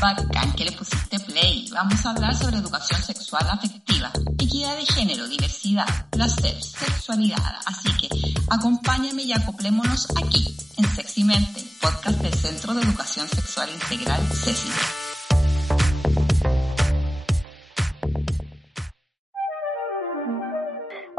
Bacán que le pusiste play. Vamos a hablar sobre educación sexual afectiva, equidad de género, diversidad, placer, sexualidad. Así que acompáñame y acoplémonos aquí, en Seximente, podcast del Centro de Educación Sexual Integral, CECI.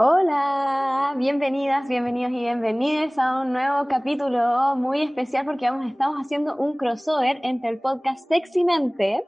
Hola, bienvenidas, bienvenidos y bienvenidas a un nuevo capítulo muy especial porque vamos, estamos haciendo un crossover entre el podcast Seximente,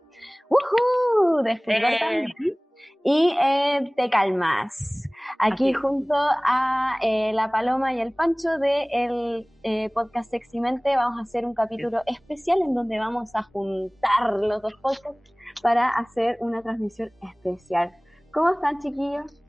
¡Woohoo! de fútbol también, y eh, Te Calmas. Aquí junto a eh, la Paloma y el Pancho del de podcast Seximente vamos a hacer un capítulo especial en donde vamos a juntar los dos podcasts para hacer una transmisión especial. ¿Cómo están chiquillos?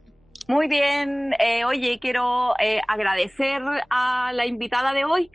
Muy bien, eh, oye, quiero eh, agradecer a la invitada de hoy,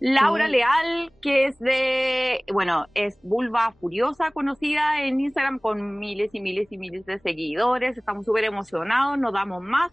Laura Sí. Leal, que es de, bueno, es Vulva Furiosa, conocida en Instagram con miles y miles y miles de seguidores. Estamos súper emocionados, nos damos más.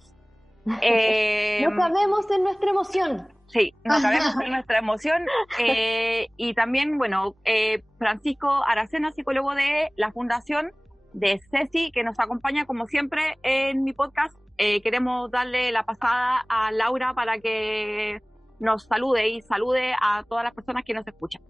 Eh, No cabemos en nuestra emoción. Sí, no cabemos en nuestra emoción. Eh, y también, bueno, eh, Francisco Aracena, psicólogo de la Fundación de Ceci, que nos acompaña como siempre en mi podcast. Eh, queremos darle la pasada a Laura para que nos salude y salude a todas las personas que nos escuchan.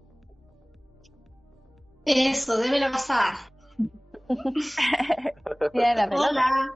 Eso, debe la pasada. La. Hola.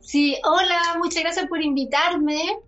Sí, hola, muchas gracias por invitarme.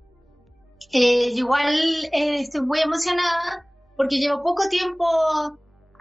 Eh, igual eh, estoy muy emocionada porque llevo poco tiempo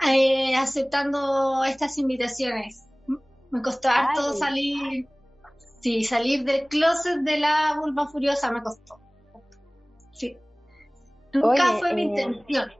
eh, aceptando estas invitaciones. Me costó harto Ay. salir, sí, salir del closet de la vulva furiosa me costó. Sí. Nunca Oye, fue mi eh, intención.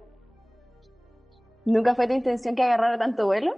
¿Nunca fue tu intención que agarrara tanto vuelo?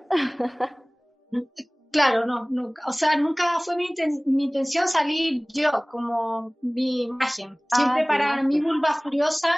Claro, no, nunca. O sea, nunca fue mi, inten- mi intención salir yo como mi imagen. Ah, Siempre para mi vulva furiosa,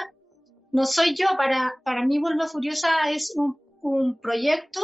no soy yo, para, para mí vulva furiosa es un, un proyecto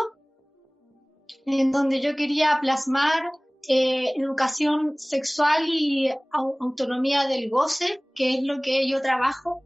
en donde yo quería plasmar eh, educación sexual y au- autonomía del goce, que es lo que yo trabajo,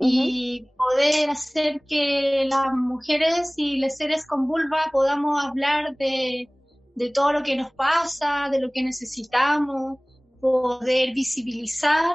y poder hacer que las mujeres y los seres con vulva podamos hablar de, de todo lo que nos pasa, de lo que necesitamos, poder visibilizar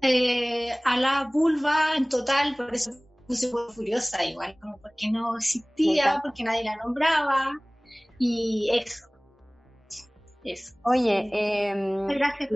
eh, a la vulva en total, por eso puse furiosa igual, como porque no existía, porque nadie la nombraba, y eso. Eso. Oye, eh, Gracias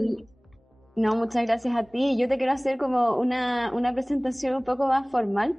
no, muchas gracias a ti. Yo te quiero hacer como una, una presentación un poco más formal.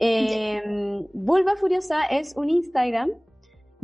Eh, Vulva Furiosa es un Instagram,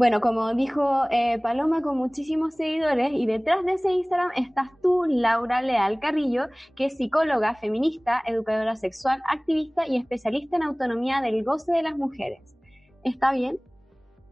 bueno, como dijo eh, Paloma, con muchísimos seguidores y detrás de ese Instagram estás tú, Laura Leal Carrillo, que es psicóloga, feminista, educadora sexual, activista y especialista en autonomía del goce de las mujeres. ¿Está bien?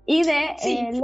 Y de Sí. eh, les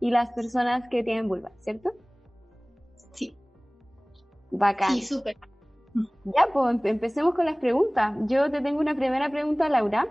y las personas que tienen vulva, ¿cierto? Sí, Bacán. sí, súper. Ya, pues empe- empecemos con las preguntas. Yo te tengo una primera pregunta, Laura,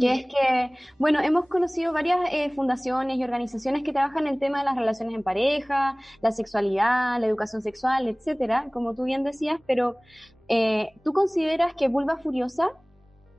que es que, bueno, hemos conocido varias eh, fundaciones y organizaciones que trabajan el tema de las relaciones en pareja, la sexualidad, la educación sexual, etcétera, como tú bien decías, pero eh, ¿tú consideras que Vulva Furiosa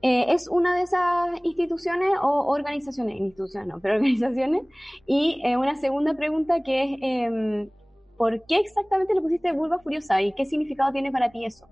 eh, es una de esas instituciones o organizaciones, instituciones no, pero organizaciones? Y eh, una segunda pregunta que es, em, ¿por qué exactamente le pusiste Vulva Furiosa y qué significado tiene para ti eso?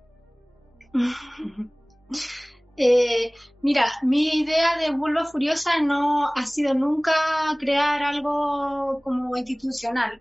Eh, mira, mi idea de Vulva Furiosa no ha sido nunca crear algo como institucional.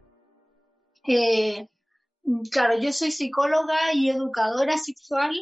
Claro, yo soy psicóloga y educadora sexual,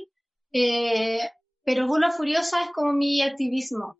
pero Vulva Furiosa es como mi activismo.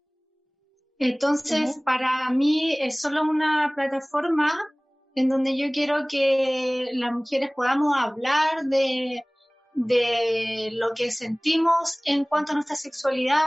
Entonces, para mí es solo una plataforma en donde yo quiero que las mujeres podamos hablar de, de lo que sentimos en cuanto a nuestra sexualidad,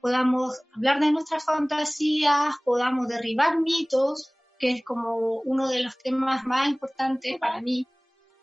podamos hablar de nuestras fantasías, podamos derribar mitos, que es como uno de los temas más importantes para mí,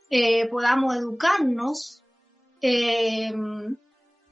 eh, podamos educarnos, eh,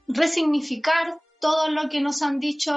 resignificar todo lo que nos han dicho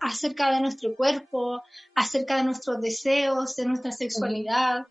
acerca de nuestro cuerpo, acerca de nuestros deseos, de nuestra sexualidad.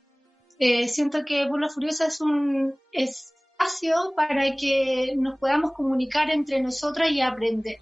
Eh, siento que Burla Furiosa es un espacio para que nos podamos comunicar entre nosotras y aprender.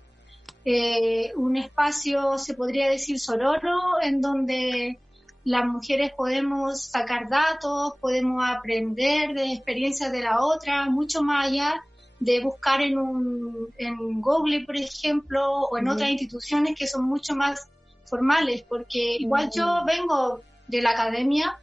Eh, un espacio, se podría decir, sororo, en donde las mujeres podemos sacar datos, podemos aprender de experiencias de la otra, mucho más allá de buscar en, un, en Google, por ejemplo, o en otras instituciones que son mucho más formales, porque igual yo vengo de la academia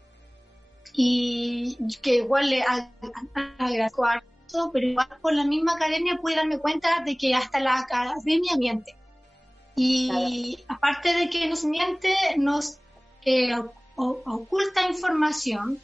y que igual le agradezco harto, pero igual por la misma academia pude darme cuenta de que hasta la academia miente. Y aparte de que nos miente, nos eh, oculta información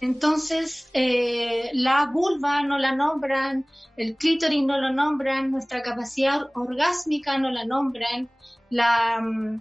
entonces, eh, la vulva no la nombran, el clítoris no lo nombran, nuestra capacidad orgásmica no la nombran, la, mm,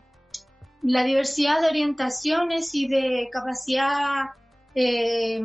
la diversidad de orientaciones y de capacidad eh,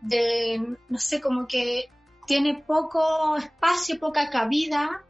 de, no sé, como que tiene poco espacio, poca cabida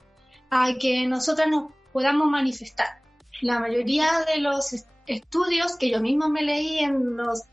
a que nosotras nos podamos manifestar. La mayoría de los estudios que yo misma me leí en los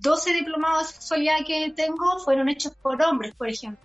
12 diplomados de sexualidad que tengo fueron hechos por hombres, por ejemplo.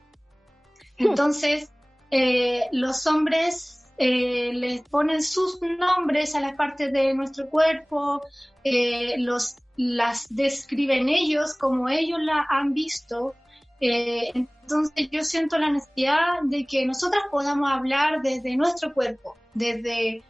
Hmm. Entonces, eh, los hombres eh, les ponen sus nombres a las partes de nuestro cuerpo, eh, los, las describen ellos como ellos la han visto. entonces yo siento la necesidad de que nosotras podamos hablar desde nuestro cuerpo, desde,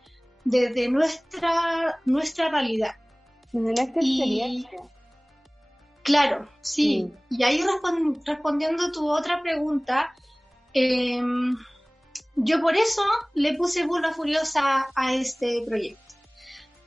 desde nuestra, nuestra realidad. Desde nuestra experiencia. Claro, sí. Y ahí respondiendo tu otra pregunta, em, yo por eso le puse burla furiosa a este proyecto,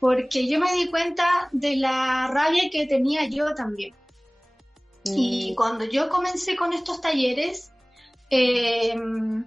porque yo me di cuenta de la rabia que tenía yo también. Y mm. cuando yo comencé con estos talleres, em,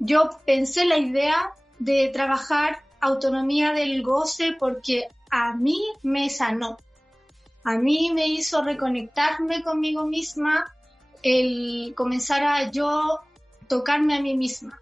yo pensé la idea de trabajar autonomía del goce porque a mí me sanó a mí me hizo reconectarme conmigo misma el comenzar a yo tocarme a mí misma.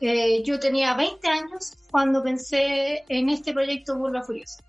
Eh, yo tenía 20 años cuando pensé en este proyecto Burla Furiosa.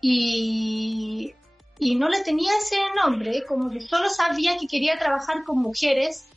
Y, y no le tenía ese nombre, como que solo sabía que quería trabajar con mujeres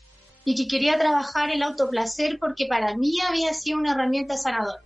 y que quería trabajar el autoplacer porque para mí había sido una herramienta sanadora.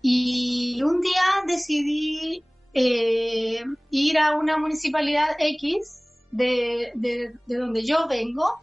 Y un día decidí eh, ir a una municipalidad X de, de, donde yo vengo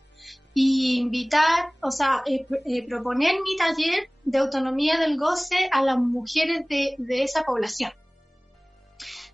y invitar, o sea, eh, eh, proponer mi taller de autonomía del goce a las mujeres de, de esa población.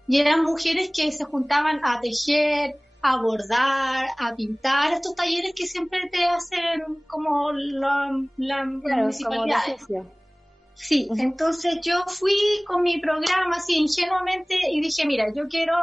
Y eran mujeres que se juntaban a tejer, a bordar, a pintar, estos talleres que siempre te hacen como la, la, municipalidad. Sí, entonces yo fui con mi programa así ingenuamente y dije, mira, yo quiero,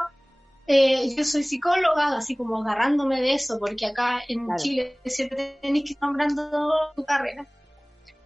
eh, yo soy psicóloga, así como agarrándome de eso, porque acá en Chile siempre tenés que ir nombrando tu carrera.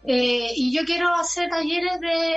Eh, y yo quiero hacer talleres de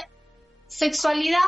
sexualidad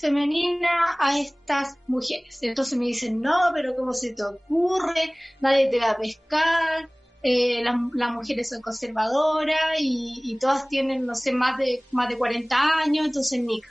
femenina a estas mujeres. Entonces me dicen, no, pero ¿cómo se te ocurre? Nadie te va a pescar, eh, las, mujeres son conservadoras y, todas tienen, no sé, más de, más de 40 años, entonces Nick.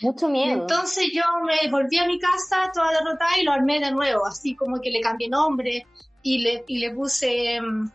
Mucho miedo. Entonces yo me volví a mi casa toda derrotada y lo armé de nuevo, así como que le cambié nombre y le, y le puse mm,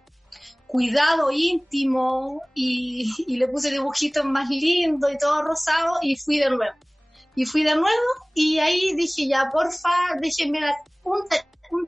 cuidado íntimo y, y, le puse dibujitos más lindos y todo rosado y fui de nuevo. Y fui de nuevo y ahí dije ya, porfa, déjenme dar un,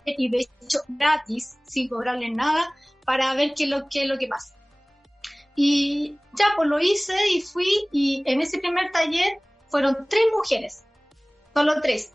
y de hecho gratis, sin cobrarle nada, para ver qué es lo, qué es lo que pasa. Y ya, pues lo hice y fui y en ese primer taller fueron tres mujeres, solo tres.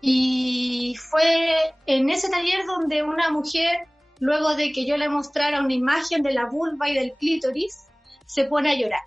Y fue en ese taller donde una mujer, luego de que yo le mostrara una imagen de la vulva y del clítoris, se pone a llorar.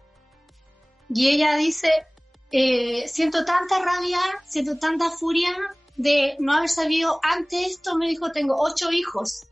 Y ella dice, eh, siento tanta rabia, siento tanta furia de no haber sabido antes esto, me dijo, tengo ocho hijos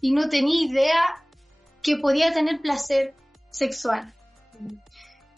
y no tenía idea que podía tener placer sexual.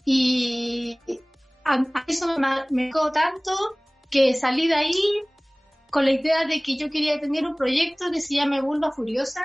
Y eso me, me tanto que salí de ahí con la idea de que yo quería tener un proyecto que se llame Vulva Furiosa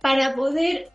para poder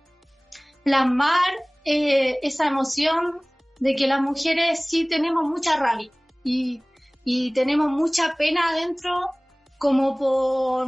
plasmar eh, esa emoción de que las mujeres sí tenemos mucha rabia y, y tenemos mucha pena adentro como por,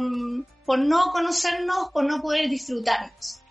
por no conocernos, por no poder disfrutarnos.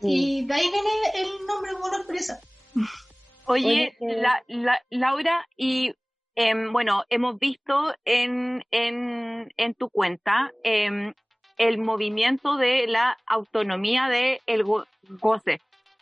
Y de ahí viene el nombre Vulva Furiosa. Oye, eh, la, Laura, y em, bueno, hemos visto en, en, en tu cuenta em, el movimiento de la autonomía del el goce.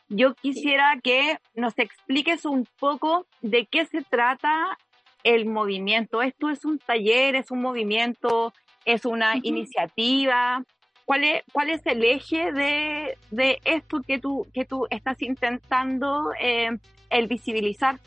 Yo quisiera que nos expliques un poco de qué se trata el movimiento. ¿Esto es un taller, es un movimiento, es una iniciativa? ¿Cuál es, ¿Cuál es el eje de, de esto que tú, que tú estás intentando eh, el visibilizar?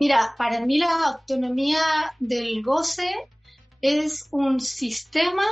Mira, para mí la autonomía del goce es un sistema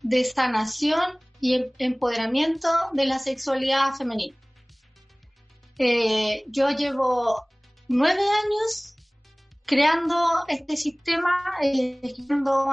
de sanación y em-, empoderamiento de la sexualidad femenina. Eh, yo llevo nueve años creando este sistema, eh, escribiendo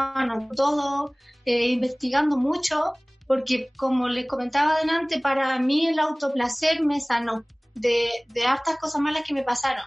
todo, eh, investigando mucho, porque como les comentaba adelante, para mí el autoplacer me sanó de, de hartas cosas malas que me pasaron.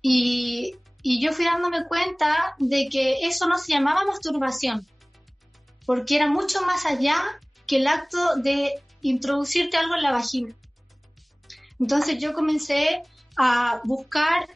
Y, y yo fui dándome cuenta de que eso no se llamaba masturbación, porque era mucho más allá que el acto de introducirte algo en la vagina. Entonces yo comencé a buscar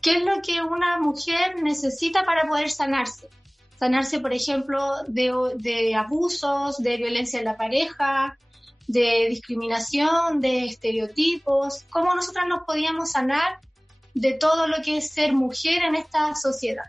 qué es lo que una mujer necesita para poder sanarse. Sanarse, por ejemplo, de, abusos, de violencia en la pareja, de discriminación, de estereotipos, cómo nosotras nos podíamos sanar de todo lo que es ser mujer en esta sociedad.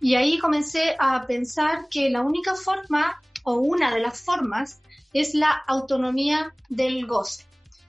Y ahí comencé a pensar que la única forma o una de las formas es la autonomía del goce,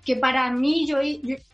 que para mí yo,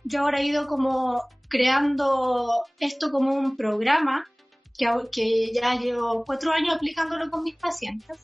yo, ahora he ido como creando esto como un programa que, que ya llevo cuatro años aplicándolo con mis pacientes,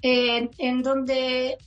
en donde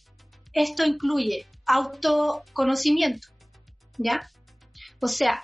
esto incluye autoconocimiento, ¿ya? O sea,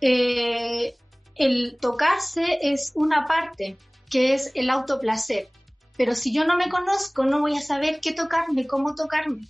eh, el tocarse es una parte que es el autoplacer, pero si yo no me conozco, no voy a saber qué tocarme, cómo tocarme.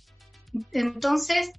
Entonces,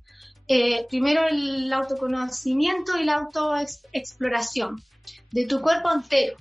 eh, primero el autoconocimiento y la autoexploración de tu cuerpo entero,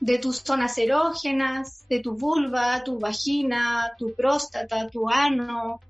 de tus zonas erógenas, de tu vulva, tu vagina, tu próstata, tu ano,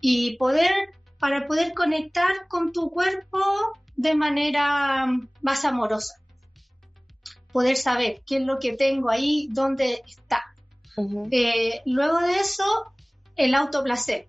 y poder, para poder conectar con tu cuerpo de manera más amorosa. Poder saber qué es lo que tengo ahí, dónde está. Eh, luego de eso, el autoplacer.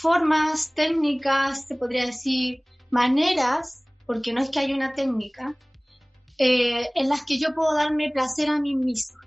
Formas, técnicas, se podría decir, maneras, porque no es que haya una técnica, eh, en las que yo puedo darme placer a mí misma.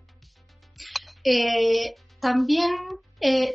Eh, también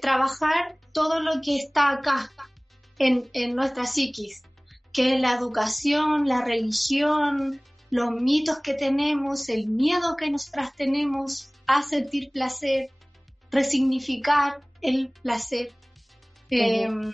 trabajar todo lo que está acá en, en nuestra psiquis, que es la educación, la religión, los mitos que tenemos, el miedo que nosotras tenemos a sentir placer, resignificar el placer. Em,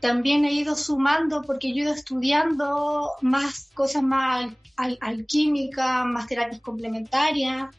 también he ido sumando porque yo he ido estudiando más cosas más alquímicas, más terapias complementarias.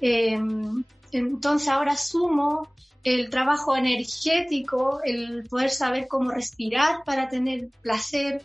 Em, entonces ahora sumo el trabajo energético, el poder saber cómo respirar para tener placer,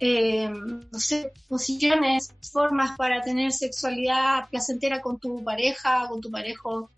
eh, no sé, posiciones, formas para tener sexualidad placentera con tu pareja, con tu parejo.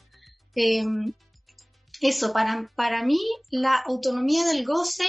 Eso, para, para mí la autonomía del goce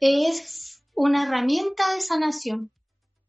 es una herramienta de sanación,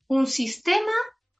un sistema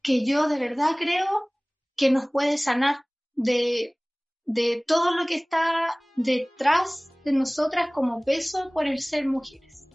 que yo de verdad creo que nos puede sanar de, de todo lo que está detrás de nosotras como peso por el ser mujeres.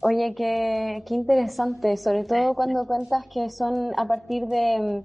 Oye, qué, qué, interesante, sobre todo cuando cuentas que son a partir de,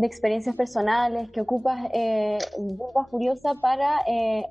experiencias personales, que ocupas eh, Furiosa para eh,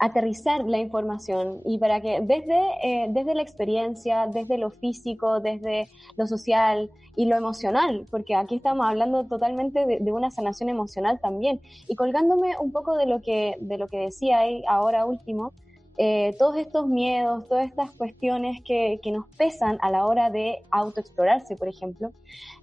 aterrizar la información y para que desde, eh, desde la experiencia, desde lo físico, desde lo social y lo emocional, porque aquí estamos hablando totalmente de, una sanación emocional también, y colgándome un poco de lo que, de lo que decía ahí ahora último, eh, todos estos miedos, todas estas cuestiones que, que, nos pesan a la hora de autoexplorarse, por ejemplo,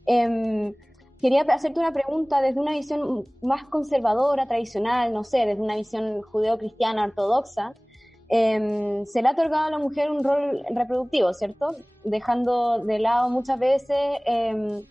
eh, quería hacerte una pregunta desde una visión más conservadora, tradicional, no sé, desde una visión judeo-cristiana ortodoxa. Em, se le ha otorgado a la mujer un rol reproductivo, ¿cierto? Dejando de lado muchas veces em,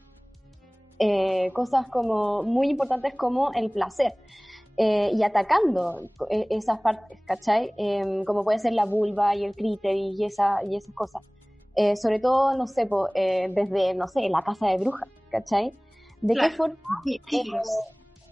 eh, cosas como muy importantes como el placer. Eh, y atacando eh, esas partes, ¿cachai? Em, como puede ser la vulva y el clítoris y, esa, y esas cosas. sobre todo, no sé, desde, no sé, la casa de brujas, ¿cachai? ¿De qué forma eh,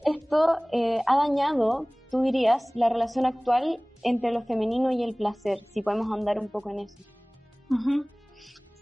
esto eh, ha dañado, tú dirías, la relación actual entre lo femenino y el placer? Si podemos andar un poco en eso.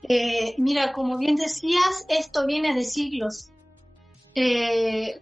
Eh, mira, como bien decías, esto viene de siglos.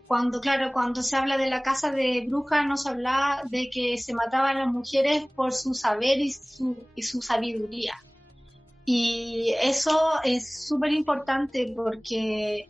cuando, claro, cuando se habla de la casa de brujas, nos habla de que se mataban las mujeres por su saber y su, y su sabiduría. Y eso es súper importante porque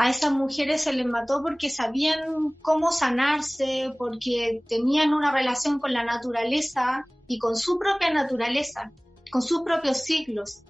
a esas mujeres se les mató porque sabían cómo sanarse, porque tenían una relación con la naturaleza y con su propia naturaleza, con sus propios siglos,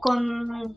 con,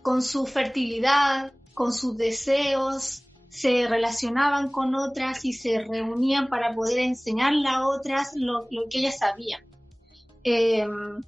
con su fertilidad, con sus deseos, se relacionaban con otras y se reunían para poder enseñarle a otras lo, que ellas sabían. Em,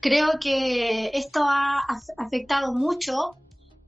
creo que esto ha afectado mucho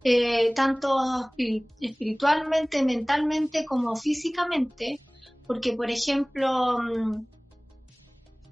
eh, tanto espiritualmente, mentalmente como físicamente, porque por ejemplo, mm,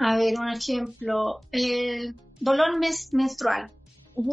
a ver, un ejemplo, el dolor menstrual,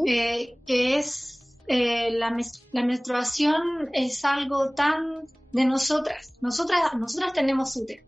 eh, que es eh, la, menstruación es algo tan de nosotras, nosotras, nosotras tenemos útero.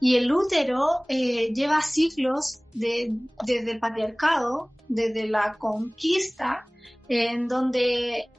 Y el útero lleva siglos desde el patriarcado, desde la conquista, en donde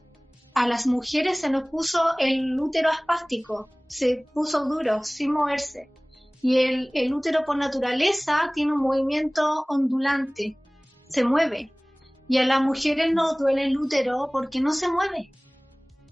a las mujeres se nos puso el útero aspástico, se puso duro, sin moverse. Y el, útero por naturaleza tiene un movimiento ondulante, se mueve. Y a las mujeres no duele el útero porque no se mueve.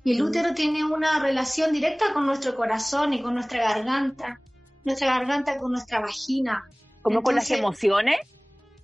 Y el mm. útero tiene una relación directa con nuestro corazón y con nuestra garganta, nuestra garganta con nuestra vagina. ¿Como con las emociones?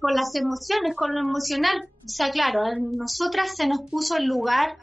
con las emociones, con lo emocional. O sea, claro, a nosotras se nos puso el lugar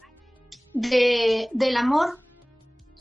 de, del amor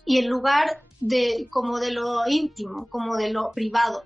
y el lugar de, como de lo íntimo, como de lo privado,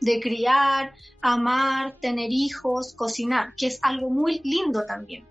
de criar, amar, tener hijos, cocinar, que es algo muy lindo también.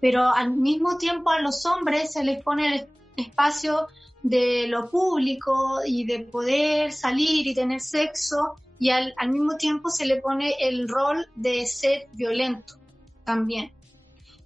Pero al mismo tiempo a los hombres se les pone el espacio de lo público y de poder salir y tener sexo y al, mismo tiempo se le pone el rol de ser violento también.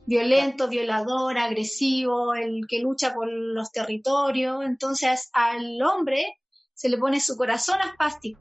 Violento, violador, agresivo, el que lucha por los territorios. Entonces al hombre se le pone su corazón aspástico.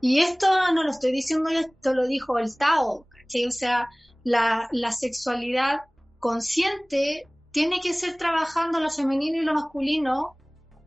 Y esto no lo estoy diciendo yo, esto lo dijo el Tao, O sea, la, sexualidad consciente tiene que ser trabajando lo femenino y lo masculino,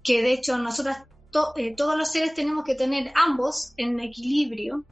que de hecho nosotras eh, todos los seres tenemos que tener ambos en equilibrio.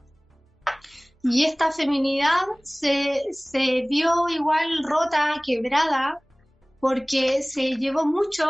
Y esta feminidad se, se vio igual rota, quebrada, porque se llevó mucho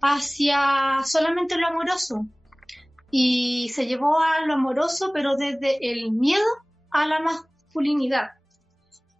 hacia solamente lo amoroso. Y se llevó a lo amoroso, pero desde el miedo a la masculinidad,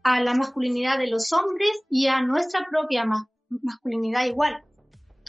a la masculinidad de los hombres y a nuestra propia masculinidad igual.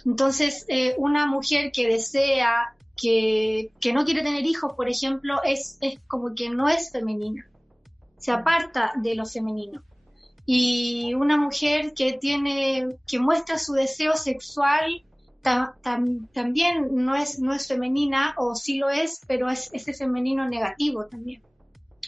Entonces, eh, una mujer que desea, que, no quiere tener hijos, por ejemplo, es, es como que no es femenina, se aparta de lo femenino. Y una mujer que tiene, que muestra su deseo sexual, también no es, no es femenina, o sí lo es, pero es ese femenino negativo también.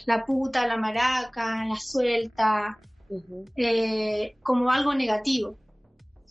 La puta, la maraca, la suelta, eh, como algo negativo.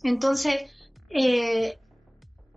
Entonces, eh,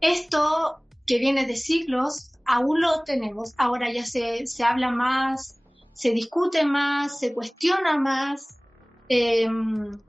esto que viene de siglos, aún lo tenemos. Ahora ya se, se habla más, se discute más, se cuestiona más, em,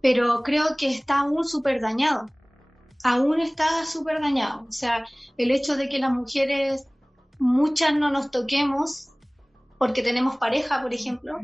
pero creo que está aún súper dañado. Aún está súper dañado. O sea, el hecho de que las mujeres muchas no nos toquemos porque tenemos pareja, por ejemplo,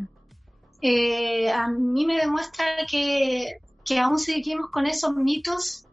eh, a mí me demuestra que, que aún seguimos con esos mitos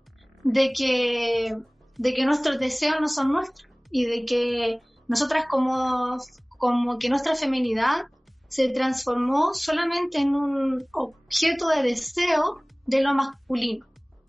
de que, de que nuestros deseos no son nuestros y de que nosotras como, como que nuestra feminidad se transformó solamente en un objeto de deseo de lo masculino.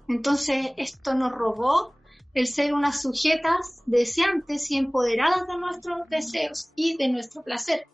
Entonces esto nos robó el ser unas sujetas deseantes y empoderadas de nuestros deseos y de nuestro placer.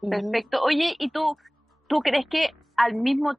Perfecto. Oye, ¿y tú, tú crees que al mismo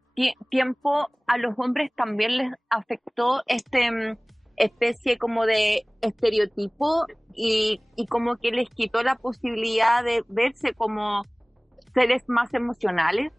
tiempo a los hombres también les afectó este mm, especie como de estereotipo y, y como que les quitó la posibilidad de verse como seres más emocionales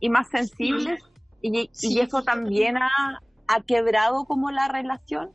y más sensibles. Y, y, eso también ha, ha, quebrado como la relación.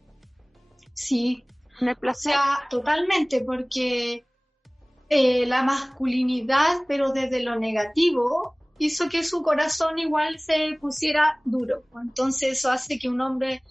Sí, me o sea, totalmente, porque eh, la masculinidad, pero desde lo negativo, hizo que su corazón igual se pusiera duro. Entonces eso hace que un hombre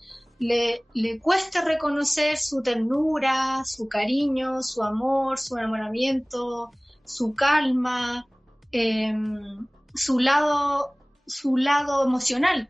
le, le cueste reconocer su ternura, su cariño, su amor, su enamoramiento, su calma, Em, su lado su lado emocional.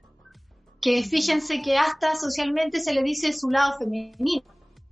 Que fíjense que hasta socialmente se le dice su lado femenino.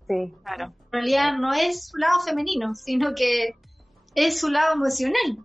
Sí. Claro. En realidad no es su lado femenino sino que es su lado emocional.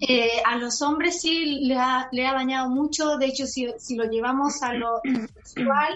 Eh, a los hombres sí le ha, le ha dañado mucho. De hecho si, si lo llevamos a lo sexual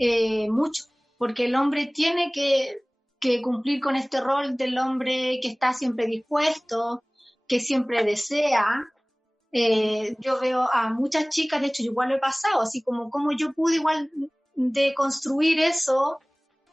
eh, mucho porque el hombre tiene que, que cumplir con este rol del hombre que está siempre dispuesto, que siempre desea. Eh, yo veo a muchas chicas, de hecho, igual lo he pasado, así como, como yo pude igual de construir eso,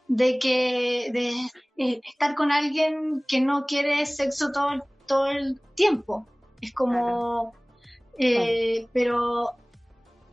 de que de eh, estar con alguien que no quiere sexo todo, todo el tiempo. Es como, eh, pero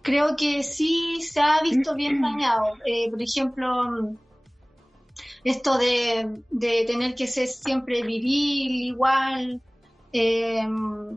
creo que sí se ha visto bien dañado. por ejemplo, esto de, de, tener que ser siempre viril, igual, eh,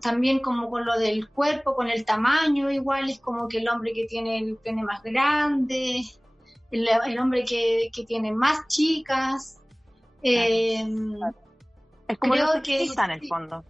también como con lo del cuerpo, con el tamaño, igual es como que el hombre que tiene el pene más grande, el, hombre que, tiene más chicas. Eh, es como lo que está en el fondo.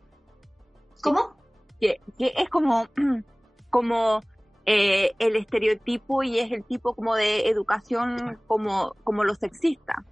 ¿Cómo? Que, es como, como eh, el estereotipo y es el tipo como de educación como, como lo sexista.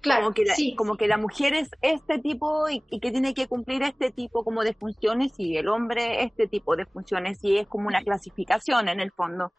Claro, como que, la, como que la mujer es este tipo y, que tiene que cumplir este tipo como de funciones y el hombre este tipo de funciones y es como una clasificación en el fondo.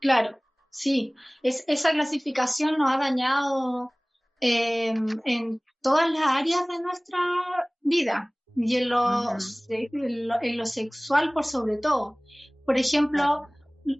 Claro, sí, es, esa clasificación nos ha dañado em, en todas las áreas de nuestra vida y en lo, en lo, sexual por sobre todo. Por ejemplo,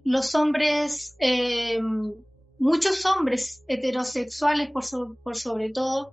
los hombres eh, muchos hombres heterosexuales, por, por sobre todo,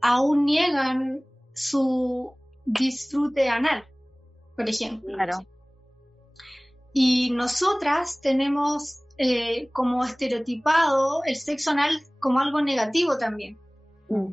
aún niegan su disfrute anal, por ejemplo. Claro. Y nosotras tenemos eh, como estereotipado el sexo anal como algo negativo también. Mm.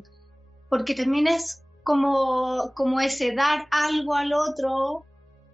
Porque también es como, como ese dar algo al otro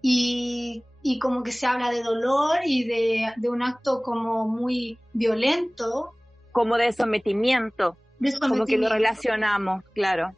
y y como que se habla de dolor y de, un acto como muy violento. Como de sometimiento. Como que lo relacionamos, claro.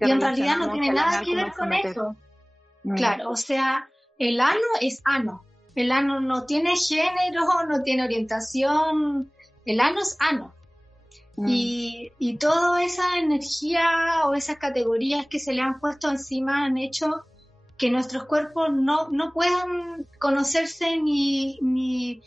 y en realidad no tiene nada que ver con eso. Mm. Claro, o sea, el ano es ano. El ano no tiene género, no tiene orientación. El ano es ano. Mm. Y, y toda esa energía o esas categorías que se le han puesto encima han hecho que nuestros cuerpos no, no puedan conocerse ni, ni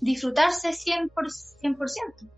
disfrutarse 100%, 100%.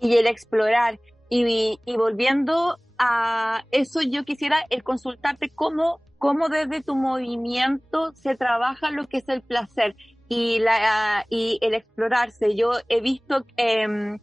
Y el explorar. Y, y, volviendo a eso, yo quisiera el consultarte cómo, cómo desde tu movimiento se trabaja lo que es el placer y, la, y el explorarse. Yo he visto em,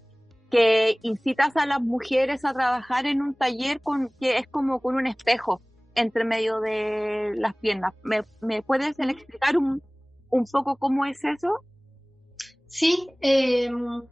que incitas a las mujeres a trabajar en un taller con, que es como con un espejo entre medio de las piernas. ¿Me, puedes explicar un, un, poco cómo es eso? Sí, em,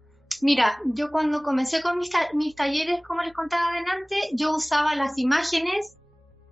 mira, yo cuando comencé con mis, mis, talleres, como les contaba adelante, yo usaba las imágenes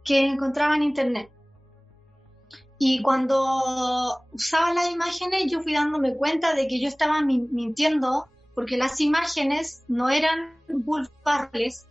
que encontraba en internet. Y cuando usaba las imágenes, yo fui dándome cuenta de que yo estaba mintiendo porque las imágenes no eran vulgares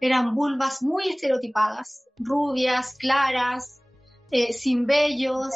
eran vulvas muy estereotipadas, rubias, claras, eh, sin vellos,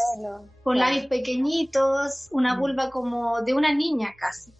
con labios pequeñitos, una mm. vulva como de una niña casi.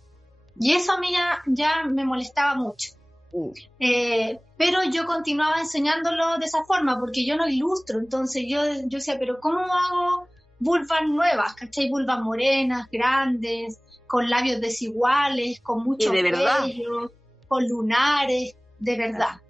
Y eso a mí ya, me molestaba mucho. Mm. Eh, pero yo continuaba enseñándolo de esa forma, porque yo no ilustro, entonces yo, yo decía, pero ¿cómo hago vulvas nuevas? ¿Cachai? Vulvas morenas, grandes, con labios desiguales, con mucho vello, con lunares, de verdad.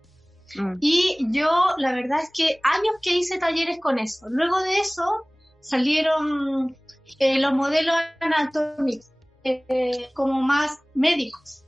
Mm. Y yo, la verdad es que años que hice talleres con eso. Luego de eso salieron eh, los modelos anatómicos, eh, como más médicos.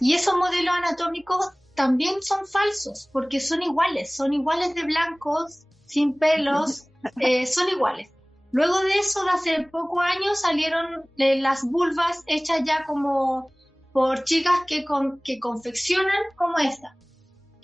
Y esos modelos anatómicos también son falsos, porque son iguales, son iguales de blancos, sin pelos, eh, son iguales. Luego de eso, de hace pocos años, salieron las vulvas hechas ya como por chicas que, que confeccionan como esta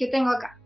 que tengo acá.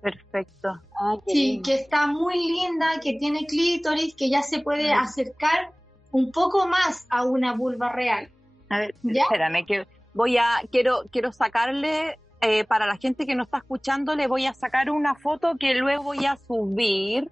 Perfecto. Ah, sí, que está muy linda, que tiene clítoris, que ya se puede acercar un poco más a una vulva real. A ver, espérame, que voy a, quiero, quiero sacarle, eh, para la gente que no está escuchando, le voy a sacar una foto que luego voy a subir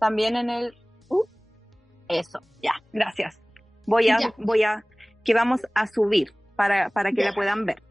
también en el... Uh, eso, ya, gracias. Voy a, voy a, que vamos a subir para, para que la puedan ver.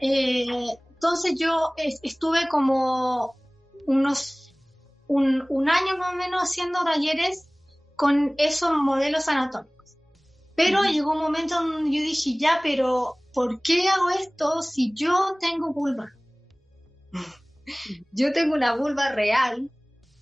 Eh, entonces yo estuve como unos un, un, año más o menos haciendo talleres con esos modelos anatómicos. Pero llegó un momento donde yo dije, ya, pero ¿por qué hago esto si yo tengo vulva? yo tengo una vulva real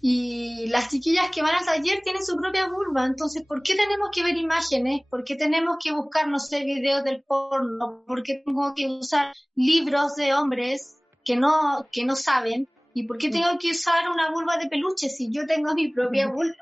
y las chiquillas que van al taller tienen su propia vulva, entonces, ¿por qué tenemos que ver imágenes? ¿Por qué tenemos que buscar, no sé, videos del porno? ¿Por qué tengo que usar libros de hombres que no, que no saben? ¿Y por qué tengo que usar una vulva de peluche si yo tengo mi propia vulva?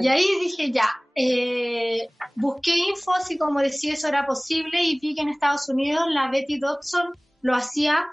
Y ahí dije, ya, eh, busqué info así como de si eso era posible y vi que en Estados Unidos la Betty Dodson lo hacía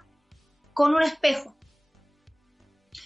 con un espejo.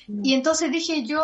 Y entonces dije, yo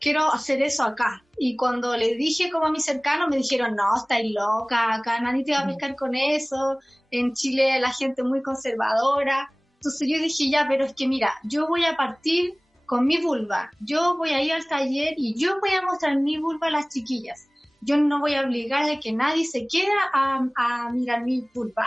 quiero hacer eso acá. Y cuando le dije como a mis cercanos, me dijeron, no, estáis loca, acá nadie te va a mm. pescar con eso. En Chile la gente muy conservadora. Entonces yo dije, ya, pero es que mira, yo voy a partir con mi vulva. Yo voy a ir al taller y yo voy a mostrar mi vulva a las chiquillas. Yo no voy a obligar a que nadie se quede a, a mirar mi vulva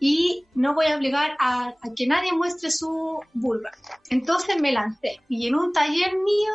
y no voy a obligar a, que nadie muestre su vulva. Entonces me lancé y en un taller mío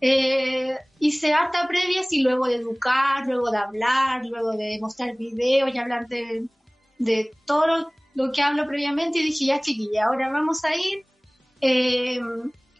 eh, hice harta previas y luego de educar, luego de hablar, luego de mostrar videos y hablar de, de todo lo, que hablo previamente y dije, ya chiquilla, ahora vamos a ir eh,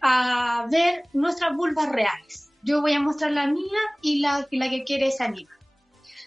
a ver nuestras vulvas reales. Yo voy a mostrar la mía y la, la que quiere esa anima.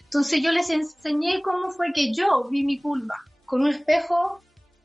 Entonces yo les enseñé cómo fue que yo vi mi vulva con un espejo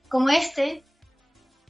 como este,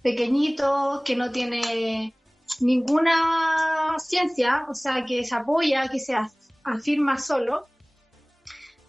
pequeñito, que no tiene ninguna ciencia, o sea, que se apoya, que se afirma solo.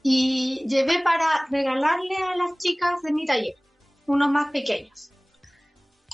Y llevé para regalarle a las chicas de mi taller, unos más pequeños.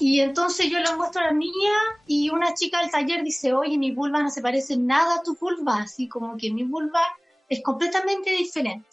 Y entonces yo les muestro a la niña y una chica del taller dice, oye, mi vulva no se parece nada a tu vulva, así como que mi vulva es completamente diferente.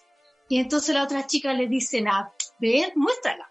Y entonces la otra chica le dice, a ver, muéstrala.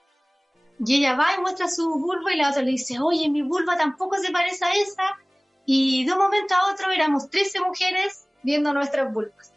Y ella va y muestra su vulva y la otra le dice, oye, mi vulva tampoco se parece a esa. Y de un momento a otro éramos 13 mujeres viendo nuestras vulvas.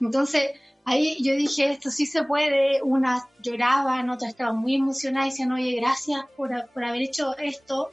Entonces ahí yo dije, esto sí se puede. Unas lloraban, otras estaban muy emocionadas y decían, oye, gracias por, por haber hecho esto.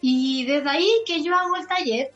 Y desde ahí que yo hago el taller,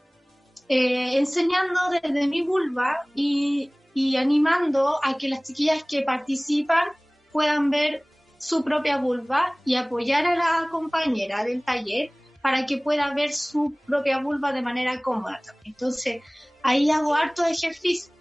eh, enseñando desde mi vulva y y animando a que las chiquillas que participan puedan ver su propia vulva y apoyar a la compañera del taller para que pueda ver su propia vulva de manera cómoda. Entonces, ahí hago harto ejercicio.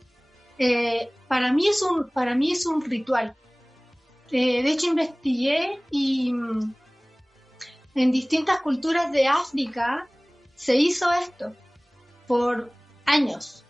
Eh, para, mí es un, para mí es un ritual. Eh, de hecho, investigué y mm, en distintas culturas de África se hizo esto por años.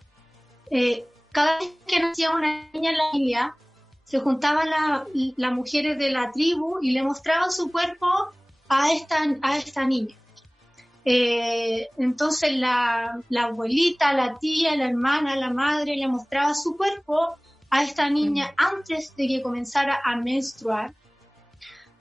Eh, cada vez que nacía una niña en la familia, se juntaban las mujeres de la tribu y le mostraban su cuerpo a esta, a esta niña. Eh, entonces la, abuelita, la tía, la hermana, la madre le mostraba su cuerpo a esta niña antes de que comenzara a menstruar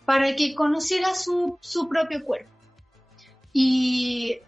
para que conociera su, su propio cuerpo. Y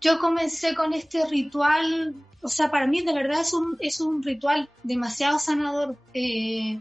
yo comencé con este ritual, o sea, para mí de verdad es un, es un ritual demasiado sanador. Eh,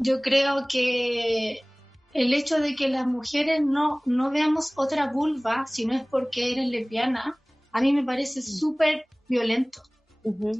yo creo que el hecho de que las mujeres no, no veamos otra vulva, si no es porque eres lesbiana, a mí me parece súper violento.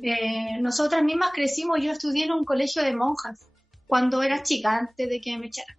Eh, nosotras mismas crecimos, yo estudié en un colegio de monjas cuando era chica, antes de que me echaran.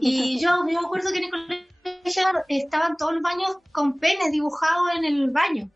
Y yo me acuerdo que en el colegio estaban todos los baños con penes dibujados en el baño.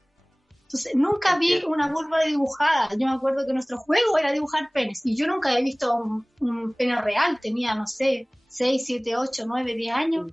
Entonces, nunca vi una vulva dibujada. Yo me acuerdo que nuestro juego era dibujar penes. Y yo nunca he visto un, pene real. Tenía, no sé, 6, 7, 8, 9, 10 años.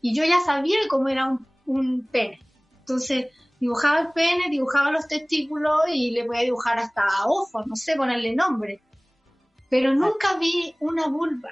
Y yo ya sabía cómo era un, un pene. Entonces, dibujaba el pene, dibujaba los testículos y le voy a dibujar hasta ojos, no sé, ponerle nombre. Pero nunca vi una vulva.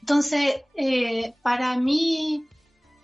Entonces, eh, para mí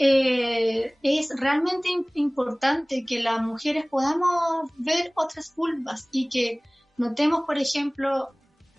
eh, es realmente importante que las mujeres podamos ver otras vulvas y que notemos, por ejemplo,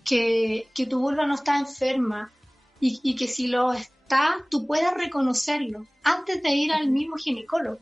que, tu vulva no está enferma y, y, que si lo está, tú puedas reconocerlo antes de ir al mismo ginecólogo.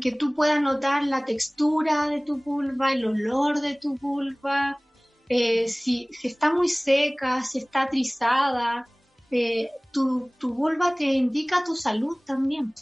Que tú puedas notar la textura de tu vulva, el olor de tu vulva, eh, si, está muy seca, si está trizada, eh, tu, vulva te indica tu salud también.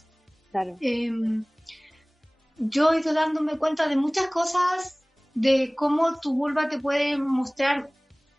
Em, yo he ido dándome cuenta de muchas cosas de cómo tu vulva te puede mostrar,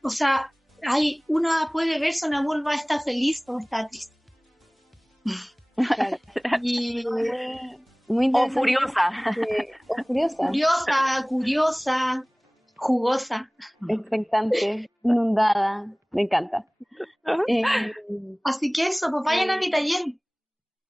o sea, hay una puede verse una vulva está feliz o está triste. y muy o furiosa. o furiosa. Curiosa, curiosa, jugosa. Expectante, inundada. Me encanta. Eh, Así que eso, pues vayan a mi taller.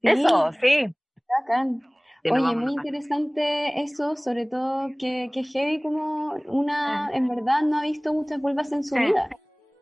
Eso, sí. Oye, muy interesante eso, sobre todo que, que Heavy como una, en verdad, no ha visto muchas vulvas en su vida.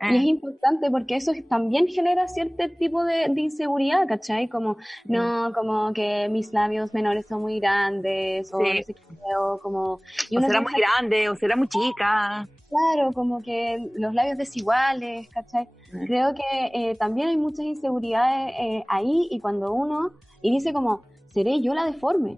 Y es ah. importante porque eso también genera cierto tipo de, inseguridad, ¿cachai? Como, no, como que mis labios menores son muy grandes, o no como... Y o será muy grande, o será muy chica. Claro, como que los labios desiguales, ¿cachai? Creo que eh, también hay muchas inseguridades eh, ahí y cuando uno, y dice como, seré yo la deforme,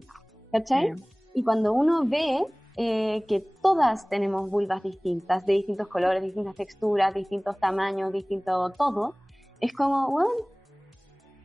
¿cachai? Y cuando uno ve eh, que todas tenemos vulvas distintas, de distintos colores, distintas texturas, distintos tamaños, distinto todo, es como, bueno,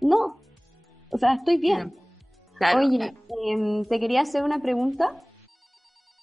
no, o sea, estoy bien. Oye, em, te quería hacer una pregunta,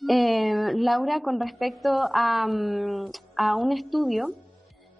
em, Laura, con respecto a, mm, a un estudio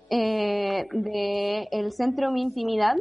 eh, del Centro Mi Intimidad,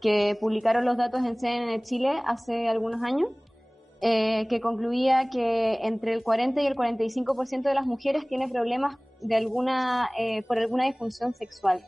que publicaron los datos en CNN Chile hace algunos años. Eh, que concluía que entre el 40 y el 45% de las mujeres tiene problemas de alguna, eh, por alguna disfunción sexual.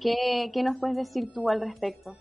¿Qué, ¿Qué, nos puedes decir tú al respecto?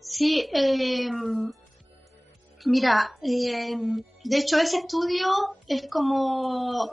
Sí, em, mira, em, de hecho ese estudio es como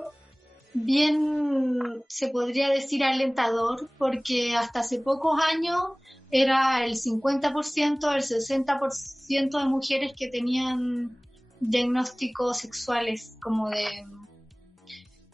bien, se podría decir, alentador, porque hasta hace pocos años era el 50%, el 60% de mujeres que tenían diagnósticos sexuales como de...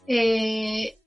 Eh,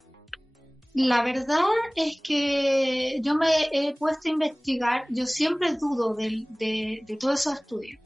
la verdad es que yo me he puesto a investigar, yo siempre dudo de, de, todos esos estudios.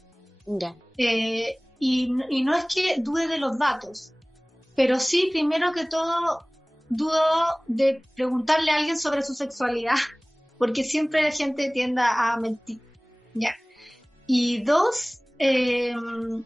Eh, y, y, no es que dude de los datos, pero sí, primero que todo, dudo de preguntarle a alguien sobre su sexualidad porque siempre la gente tiende a mentir. Y dos, em,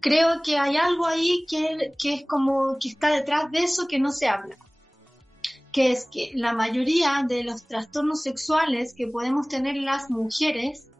creo que hay algo ahí que, que, es como que está detrás de eso que no se habla, que es que la mayoría de los trastornos sexuales que podemos tener las mujeres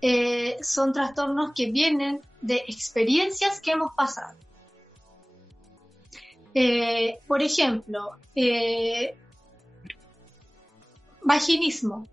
eh, son trastornos que vienen de experiencias que hemos pasado. Eh, por ejemplo, eh, Vaginismo.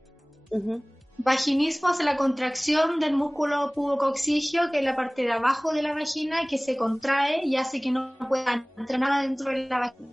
Vaginismo es la contracción del músculo pubococcigio, que es la parte de abajo de la vagina, que se contrae y hace que no pueda entrar nada dentro de la vagina.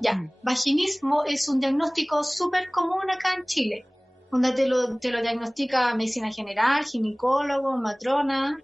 Ya, vaginismo es un diagnóstico súper común acá en Chile, donde te lo, te lo diagnostica medicina general, ginecólogo, matrona,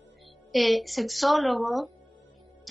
eh, sexólogo.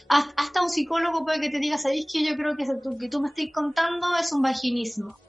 Hasta un psicólogo puede que te diga, ¿sabéis que yo creo que, que tú me estás contando es un vaginismo?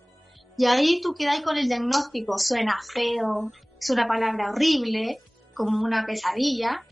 Y ahí tú quedas con el diagnóstico, suena feo, es una palabra horrible, como una pesadilla,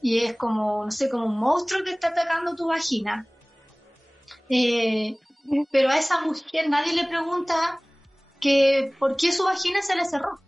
y es como, no sé, como un monstruo que está atacando tu vagina. Eh, pero a esa mujer nadie le pregunta que por qué su vagina se le cerró.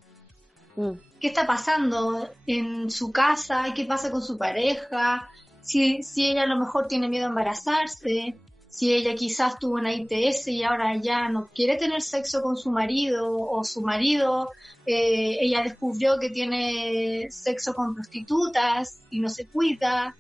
Mm. ¿Qué está pasando en su casa? ¿Qué pasa con su pareja? Si, si ella a lo mejor tiene miedo a embarazarse, si ella quizás tuvo una ITS y ahora ya no quiere tener sexo con su marido o su marido, eh, ella descubrió que tiene sexo con prostitutas y no se cuida,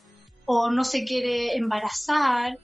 o no se quiere embarazar,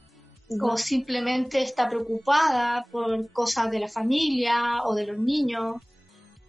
o simplemente está preocupada por cosas de la familia o de los niños,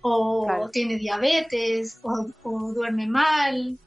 o tiene diabetes, o, duerme mal,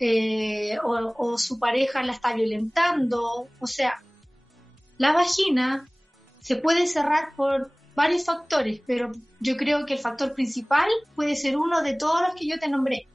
eh, o, o su pareja la está violentando, o sea, la vagina se puede cerrar por varios factores, pero yo creo que el factor principal puede ser uno de todos los que yo te nombré.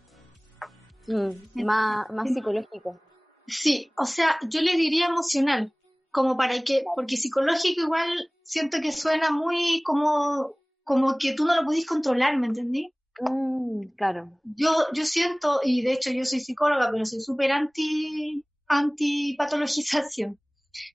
Mm, más, psicológico. Sí, o sea, yo le diría emocional, como para que, porque psicológico igual siento que suena muy como, como que tú no lo pudiste controlar, ¿me entendí? Mm, claro. Yo, yo siento, y de hecho yo soy psicóloga, pero soy súper anti, anti patologización.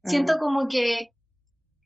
Siento como que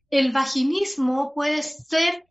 el vaginismo puede ser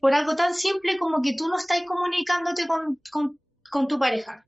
por algo tan simple como que tú no estás comunicándote con, tu pareja.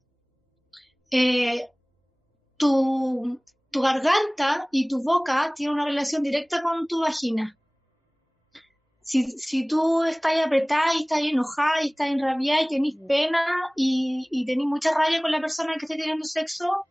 Eh, tu, garganta y tu boca tienen una relación directa con tu vagina. Si, tú estás apretada y estás enojada y estás enrabiada y tenés pena y, y tenés mucha rabia con la persona que esté teniendo sexo,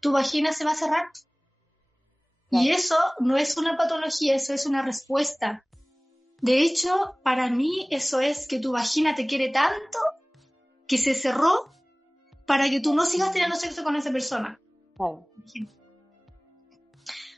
tu vagina se va a cerrar y eso no es una patología, eso es una respuesta. De hecho, para mí eso es que tu vagina te quiere tanto que se cerró para que tú no sigas teniendo sexo con esa persona.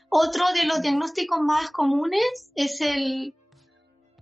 Otro de los diagnósticos más comunes es el,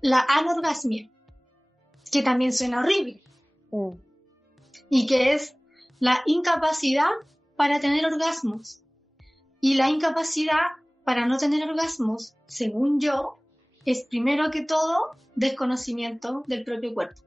la anorgasmia, que también suena horrible. Mm. Y que es la incapacidad para tener orgasmos. Y la incapacidad para no tener orgasmos, según yo, es primero que todo desconocimiento del propio cuerpo.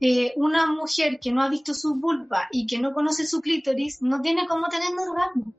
Eh, una mujer que no ha visto su vulva y que no conoce su clítoris no tiene cómo tener un orgasmo.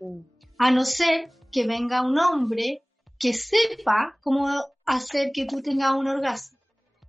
Mm. A no ser que venga un hombre que sepa cómo hacer que tú tengas un orgasmo.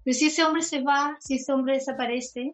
Pero si ese hombre se va, si ese hombre desaparece,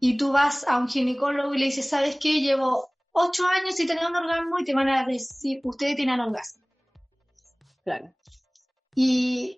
y tú vas a un ginecólogo y le dices, ¿sabes qué? Llevo ocho años y tener un orgasmo y te van a decir, ustedes tienen orgasmo. Claro. Y,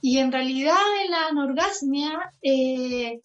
y en realidad la anorgasmia eh,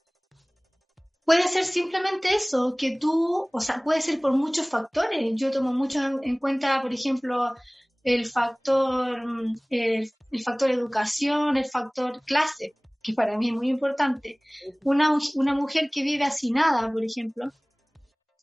puede ser simplemente eso, que tú, o sea, puede ser por muchos factores. Yo tomo mucho en, cuenta, por ejemplo, el factor, el, factor educación, el factor clase, que para mí es muy importante. Una, una mujer que vive nada, por ejemplo,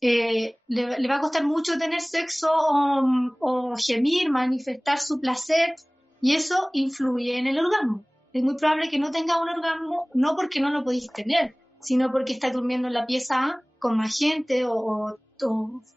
eh, le, va a costar mucho tener sexo o, gemir, manifestar su placer, y eso influye en el orgasmo. Es muy probable que no tenga un orgasmo, no porque no lo podéis tener, sino porque está durmiendo en la pieza con más gente o,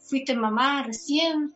fuiste mamá recién,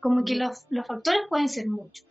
como que los, los factores pueden ser muchos.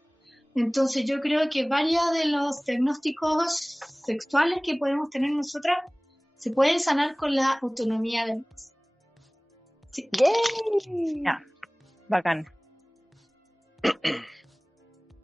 Entonces yo creo que varios de los diagnósticos sexuales que podemos tener nosotras se pueden sanar con la autonomía del Sí. Ya, bacán.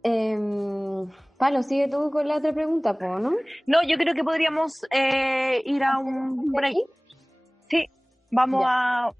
eh, Palo, sigue tú con la otra pregunta, ¿no? No, yo creo que podríamos eh, ir a un break. Sí, vamos a,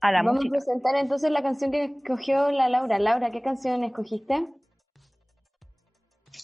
a la Vamos a presentar entonces la canción que escogió la Laura. Laura, ¿qué canción escogiste?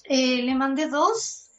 Eh, le mandé dos.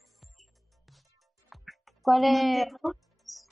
¿Cuál es?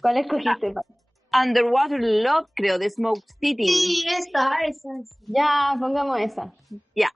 ¿Cuál escogiste? Ah. Underwater Love, creo, de Smoke City. Sí, esa, esa. Ya, pongamos esa. Ya.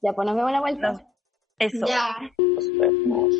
Ya, pues nos vemos la vuelta. Eso. Ya. Nos vemos.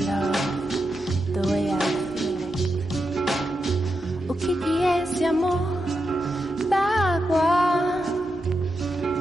your love the way I feel. O que, que é esse amor da água?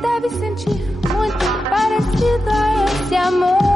Deve sentir muito parecido a esse amor.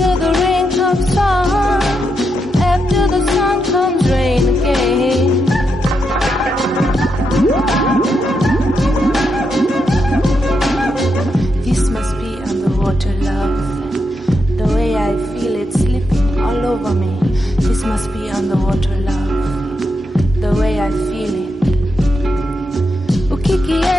After the rain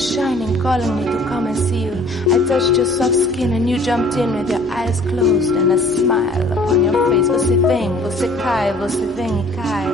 was shining, calling me to come and see you. I touched your soft skin and you jumped in with your eyes closed and a smile upon your face. Você vem, você cai, você vem e cai.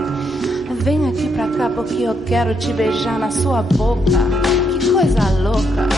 Vem aqui pra cá porque eu quero te beijar na sua boca. Que coisa louca.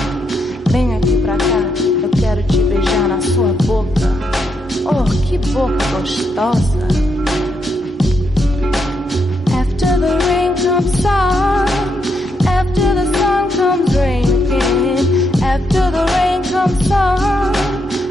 Vem aqui pra cá, eu quero te beijar na sua boca. Oh, que boca gostosa. After the rain comes sun, after the comes rain. After the rain comes sun,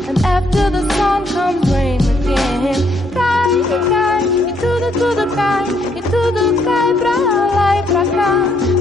and after the sun comes rain again. Cai, cai, e tudo, tudo cai, e tudo cai pra lá e pra cá,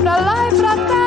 pra lá e pra cá.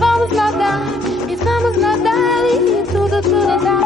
Vamos nadar, e vamos nadar, e tudo, tudo dá.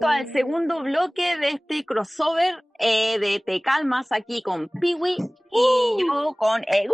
Al segundo bloque de este crossover eh, de Te Calmas aquí con Piwi y yo con eh,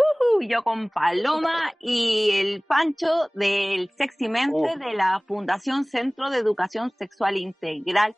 yo con Paloma y el Pancho del Sexy Mente de la Fundación Centro de Educación Sexual Integral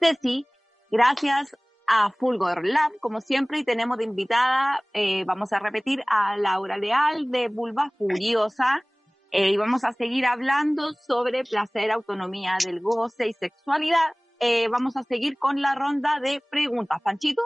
Ceci. Gracias a Fulgor Lab, como siempre, y tenemos de invitada, eh, vamos a repetir, a Laura Leal de Vulva Furiosa. Eh, y vamos a seguir hablando sobre placer, autonomía del goce y sexualidad. Eh, vamos a seguir con la ronda de preguntas. Panchito,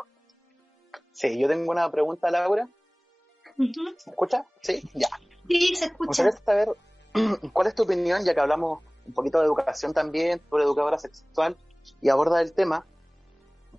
Sí, yo tengo una pregunta, Laura. ¿Me escucha? Sí, ya. Sí, se Me escucha. gustaría saber cuál es tu opinión, ya que hablamos un poquito de educación también, sobre educadora sexual y aborda el tema.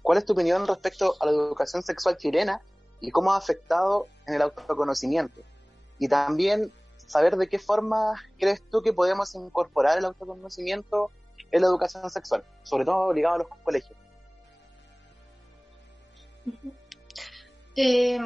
¿Cuál es tu opinión respecto a la educación sexual chilena y cómo ha afectado en el autoconocimiento? Y también saber de qué forma crees tú que podemos incorporar el autoconocimiento en la educación sexual, sobre todo ligado a los colegios. Eh,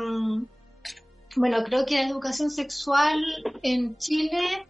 bueno, creo que la educación sexual en Chile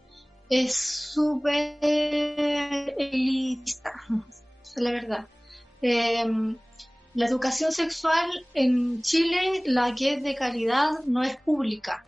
es súper elitista, es la verdad. Eh, la educación sexual en Chile, la que es de calidad, no es pública.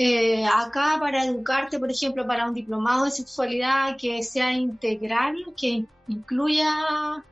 Eh, acá para educarte, por ejemplo, para un diplomado de sexualidad que sea integral, que incluya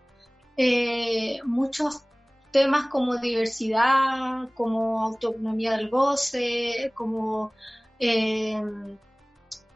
eh, muchos temas como diversidad, como autonomía del goce, como, eh,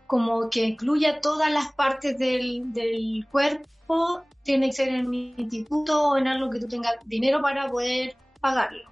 como que incluya todas las partes del, del cuerpo, tiene que ser en un instituto o en algo que tú tengas dinero para poder pagarlo.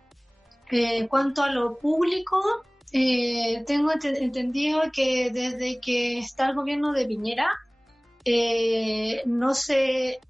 Eh, En cuanto a lo público, eh, tengo ente- entendido que desde que está el gobierno de Piñera, eh, no se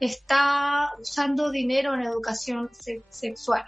está usando dinero en educación se- sexual.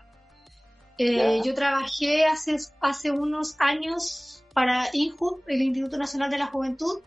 Eh, yo trabajé hace, hace unos años para INJU, el Instituto Nacional de la Juventud,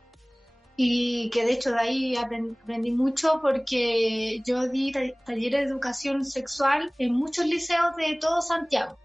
y que de hecho de ahí aprend- aprendí mucho porque yo di ta- talleres de educación sexual en muchos liceos de todo Santiago.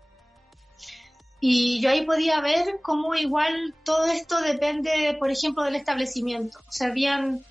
Y yo ahí podía ver cómo igual todo esto depende, por ejemplo, del establecimiento. O sea, habían,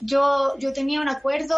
yo, yo tenía un acuerdo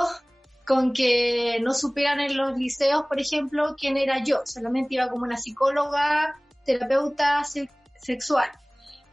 con que no supieran en los liceos, por ejemplo, quién era yo. Solamente iba como una psicóloga, terapeuta se- sexual.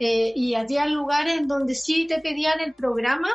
Eh, y había lugares donde sí te pedían el programa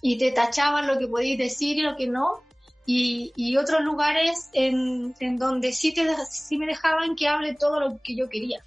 y te tachaban lo que podías decir y lo que no. Y, y otros lugares en, en donde sí, te, sí me dejaban que hable todo lo que yo quería.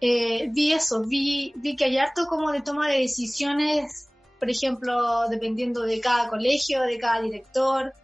Eh, vi eso, vi, vi que hay harto como de toma de decisiones, por ejemplo, dependiendo de cada colegio, de cada director,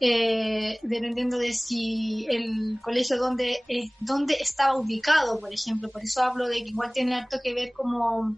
eh, dependiendo de si el colegio donde, eh, donde estaba ubicado, por ejemplo. Por eso hablo de que igual tiene harto que ver como,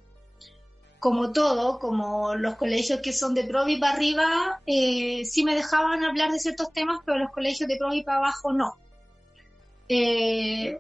como todo, como los colegios que son de Provi para arriba, eh, sí me dejaban hablar de ciertos temas, pero los colegios de Provi para abajo no. Eh,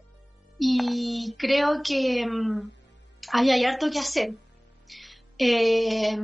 y creo que mm, ahí hay harto que hacer. Eh,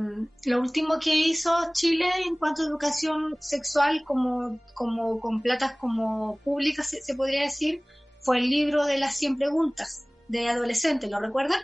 lo último que hizo Chile en cuanto a educación sexual, como, como con platas como públicas, se, se podría decir, fue el libro de las 100 preguntas de adolescentes, ¿lo recuerdan?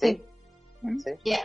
Sí. Sí. Yeah.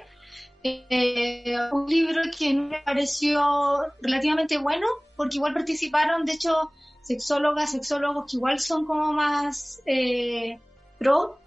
Eh, un libro que me pareció relativamente bueno, porque igual participaron, de hecho, sexólogas, sexólogos que igual son como más eh, pro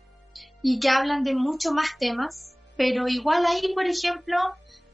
y que hablan de mucho más temas, pero igual ahí, por ejemplo,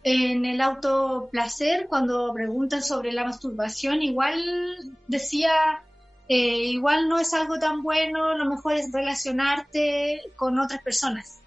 en el autoplacer, cuando preguntan sobre la masturbación, igual decía, eh, igual no es algo tan bueno, lo mejor es relacionarte con otras personas.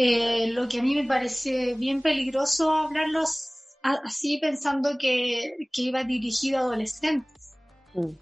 Eh, lo que a mí me parece bien peligroso hablarlos así pensando que, que iba dirigido a adolescentes.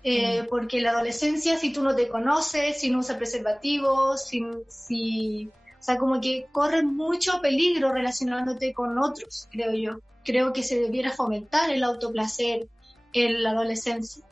Eh, porque la adolescencia, si tú no te conoces, si no usas preservativos, si, si, o sea, como que corres mucho peligro relacionándote con otros, creo yo. Creo que se debiera fomentar el autoplacer en la adolescencia.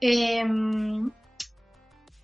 Em,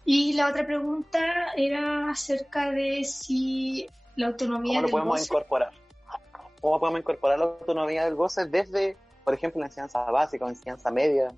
y la otra pregunta era acerca de si la autonomía ¿Cómo lo del podemos goce- incorporar? ¿Cómo podemos incorporar la autonomía del goce desde, por ejemplo, la enseñanza básica o enseñanza media?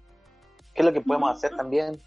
¿Qué es lo que podemos hacer también?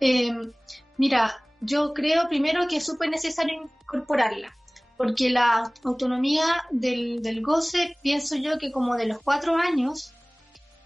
Eh, mira, yo creo primero que es súper necesario incorporarla, porque la autonomía del, del goce, pienso yo que como de los cuatro años,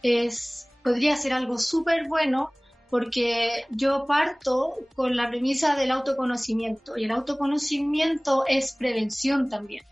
es, podría ser algo súper bueno porque yo parto con la premisa del autoconocimiento y el autoconocimiento es prevención también.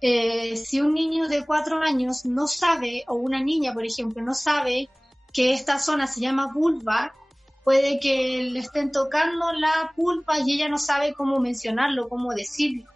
Eh, si un niño de cuatro años no sabe, o una niña, por ejemplo, no sabe que esta zona se llama vulva, puede que le estén tocando la pulpa y ella no sabe cómo mencionarlo, cómo decirlo.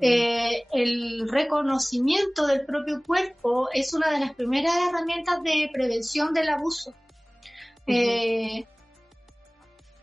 Eh, el reconocimiento del propio cuerpo es una de las primeras herramientas de prevención del abuso. Eh,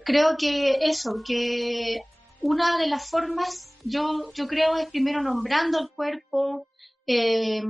creo que eso, que una de las formas, yo, yo creo, es primero nombrando el cuerpo, eh,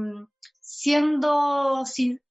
siendo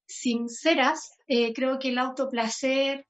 sinceras, creo que el autoplacer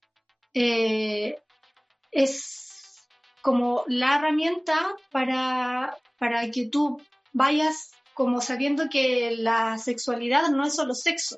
es como la herramienta para, para que tú vayas como sabiendo que la sexualidad no es solo sexo.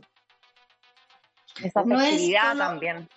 Esa No es solo- también.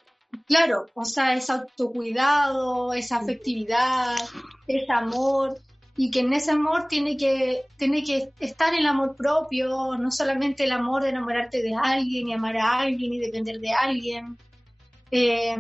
Claro, o sea, es autocuidado, es afectividad, es amor, y que en ese amor tiene que, tiene que estar el amor propio, no solamente el amor de enamorarte de alguien y amar a alguien y depender de alguien. Eh,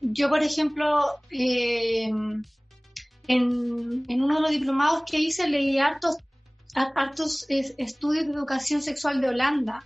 yo, por ejemplo, eh, en, en uno de los diplomados que hice leí hartos, har- hartos es- estudios de educación sexual de Holanda.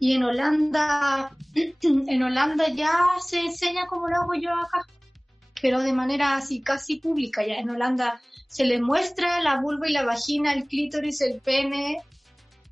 Y en Holanda, en Holanda ya se enseña como lo hago yo acá, pero de manera así casi pública ya. En Holanda se le muestra la vulva y la vagina, el clítoris, el pene,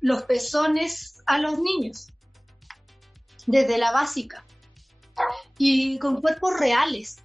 los pezones a los niños, desde la básica, y con cuerpos reales.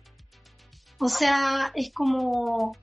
O sea, es como,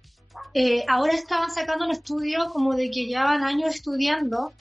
eh, ahora estaban sacando un estudio como de que llevan años estudiando,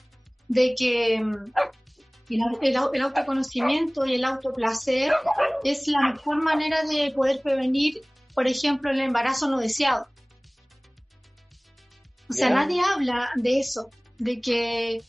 de que el, el el autoconocimiento y el autoplacer es la mejor manera de poder prevenir, por ejemplo, el embarazo no deseado. O sea, nadie habla de eso, de que,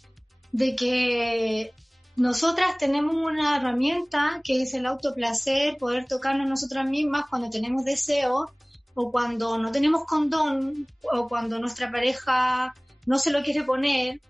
de que nosotras tenemos una herramienta que es el autoplacer, poder tocarnos nosotras mismas cuando tenemos deseo o cuando no tenemos condón o cuando nuestra pareja no se lo quiere poner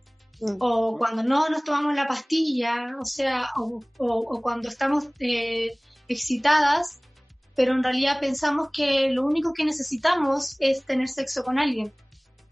o cuando no nos tomamos la pastilla, o sea, o, o- o cuando estamos eh, excitadas, pero en realidad pensamos que lo único que necesitamos es tener sexo con alguien.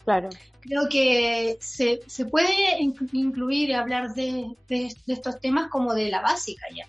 Claro. Creo que se, se puede inclu- incluir y hablar de, de- de estos temas como de la básica ya.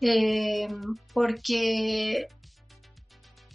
Eh, porque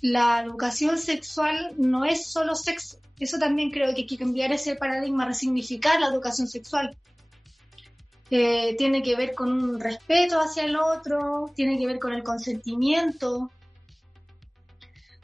la educación sexual no es solo sexo. Eso también creo que hay que cambiar ese paradigma, resignificar la educación sexual. Eh, tiene que ver con un respeto hacia el otro, tiene que ver con el consentimiento,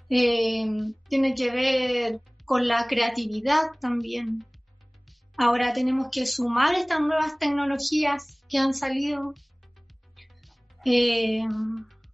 eh, tiene que ver con la creatividad también. Ahora tenemos que sumar estas nuevas tecnologías que han salido. Eh,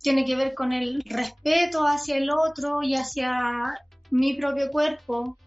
tiene que ver con el respeto hacia el otro y hacia mi propio cuerpo.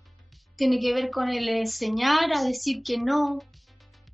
Tiene que ver con el enseñar a decir que no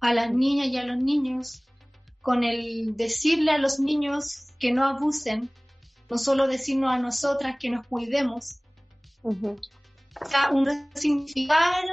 a las niñas y a los niños. Con el decirle a los niños que no abusen. No solo decirnos a nosotras que nos cuidemos. Ujú. O sea, un resignificar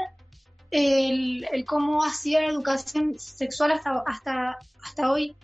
el, el cómo hacía la educación sexual hasta, hasta, hasta hoy,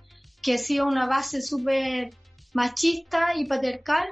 que ha sido una base súper machista y patriarcal.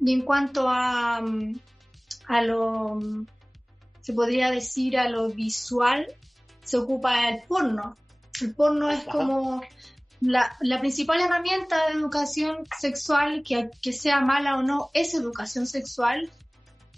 Y en cuanto a, a lo, se podría decir, a lo visual, se ocupa el porno. El porno es Ajá. como la, la principal herramienta de educación sexual, que, que sea mala o no, es educación sexual,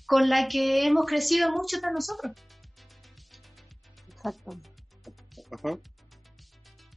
con la que hemos crecido mucho de nosotros. Exacto.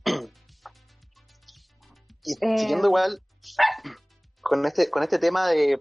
Y Eh, siguiendo igual con este, con este tema de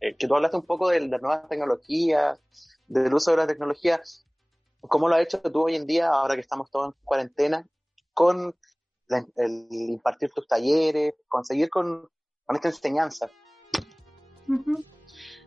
eh, que tú hablaste un poco de las nuevas tecnologías, del uso de la tecnología, ¿cómo lo has hecho tú hoy en día, ahora que estamos todos en cuarentena, con el impartir tus talleres, conseguir con, esta enseñanza?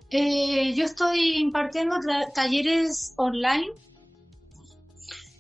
Eh, yo estoy impartiendo talleres online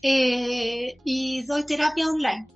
eh, y doy terapia online.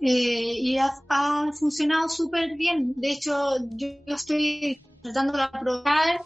Eh, y ha, ha funcionado súper bien. De hecho, yo, yo estoy tratando de aprobar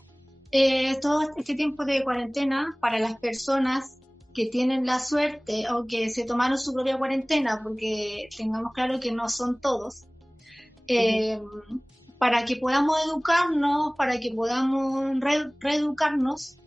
eh, todo este tiempo de cuarentena para las personas que tienen la suerte o que se tomaron su propia cuarentena, porque tengamos claro que no son todos, eh, para que podamos educarnos, para que podamos re- reeducarnos,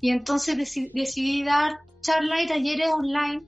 y entonces deci- decidí dar charlas y talleres online.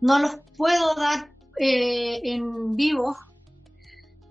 No los puedo dar eh, en vivo,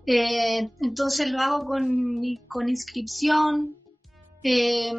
entonces lo hago con, con inscripción. Eh,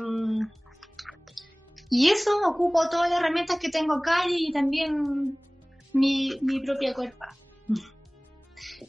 y eso ocupo todas las herramientas que tengo acá y también mi, mi propia cuerpa.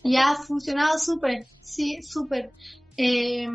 Y ha funcionado súper, sí, súper. Eh,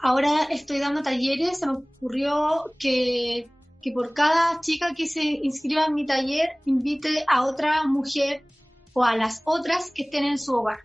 ahora estoy dando talleres, se me ocurrió que, que por cada chica que se inscriba en mi taller invite a otra mujer o a las otras que estén en su hogar.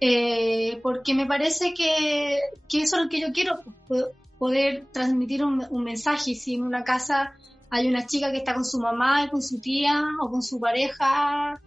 Eh, porque me parece que, que eso es lo que yo quiero, po- poder transmitir un, un mensaje. Si en una casa hay una chica que está con su mamá, con su tía o con su pareja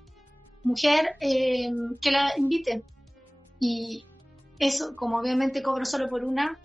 mujer, eh, que la invite. Y eso, como obviamente cobro solo por una,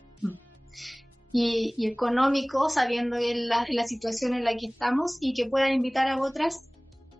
y, y económico, sabiendo en la, la situación en la que estamos, y que puedan invitar a otras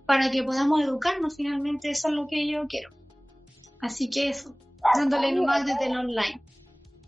para que podamos educarnos finalmente, eso es lo que yo quiero. Así que eso, dándole nomás desde el online.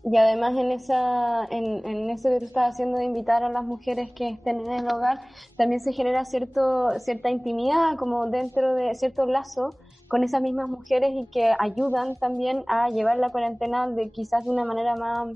Y además en esa, en, en eso que tú estás haciendo de invitar a las mujeres que estén en el hogar, también se genera cierto, cierta intimidad, como dentro de cierto lazo con esas mismas mujeres y que ayudan también a llevar la cuarentena de quizás de una manera más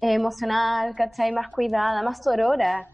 eh, emocional, ¿cachai? Más cuidada, más sorora.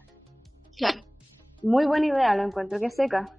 Claro. Muy buena idea, lo encuentro, que seca.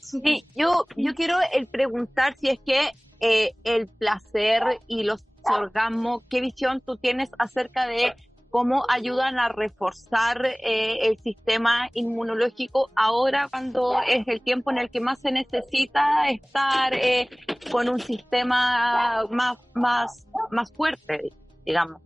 Sí, yo, yo quiero el preguntar si es que eh, el placer y los orgasmos, ¿qué visión tú tienes acerca de cómo ayudan a reforzar eh, el sistema inmunológico ahora cuando es el tiempo en el que más se necesita estar eh, con un sistema más, más, más fuerte, digamos?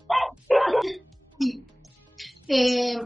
Eh,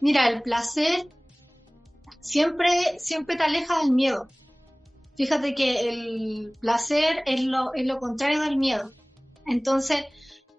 mira, el placer siempre, siempre te aleja del miedo. Fíjate que el placer es lo, contrario del miedo. Entonces,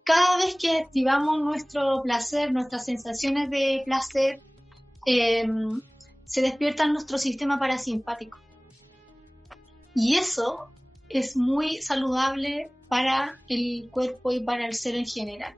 cada vez que activamos nuestro placer, nuestras sensaciones de placer, eh, se despierta nuestro sistema parasimpático. Y eso es muy saludable para el cuerpo y para el ser en general.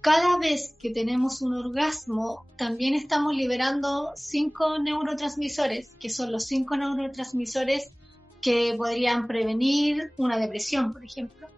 Cada vez que tenemos un orgasmo, también estamos liberando cinco neurotransmisores, que son los cinco neurotransmisores que podrían prevenir una depresión, por ejemplo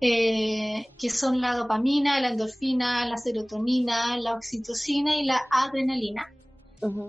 eh, que son la dopamina, la endorfina, la serotonina, la oxitocina y la adrenalina.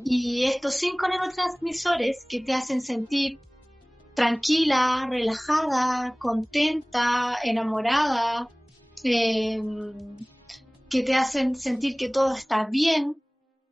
Y estos cinco neurotransmisores que te hacen sentir tranquila, relajada, contenta, enamorada, eh, que te hacen sentir que todo está bien,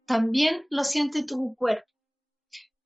también lo siente tu cuerpo.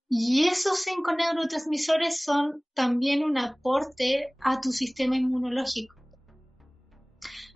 Y esos cinco neurotransmisores son también un aporte a tu sistema inmunológico.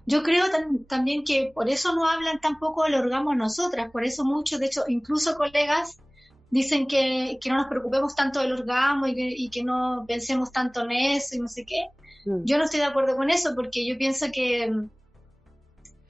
Yo creo tam- también que por eso no hablan tampoco del orgasmo nosotras, por eso muchos, de hecho, incluso colegas dicen que, que no nos preocupemos tanto del orgasmo y que, y que no pensemos tanto en eso y no sé qué. Mm. Yo no estoy de acuerdo con eso porque yo pienso que,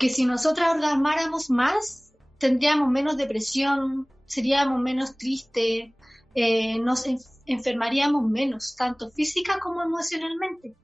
que si nosotras orgasmáramos más, tendríamos menos depresión, seríamos menos tristes, eh, nos en- enfermaríamos menos, tanto física como emocionalmente.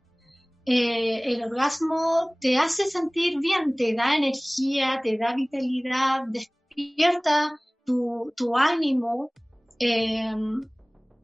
Eh, el orgasmo te hace sentir bien, te da energía, te da vitalidad, despierta tu, tu ánimo, eh,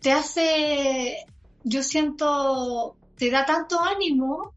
te hace, yo siento, te da tanto ánimo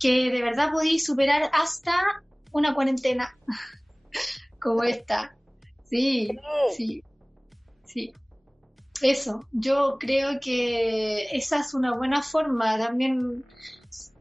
que de verdad podéis superar hasta una cuarentena como esta. Sí, sí, sí. Eso, yo creo que esa es una buena forma. También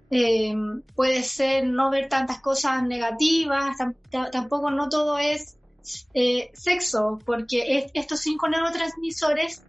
eh, puede ser no ver tantas cosas negativas, tam- ta- tampoco no todo es eh, sexo, porque es- estos cinco neurotransmisores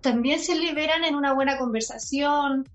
también se liberan en una buena conversación,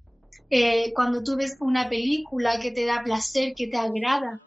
eh, cuando tú ves una película que te da placer, que te agrada.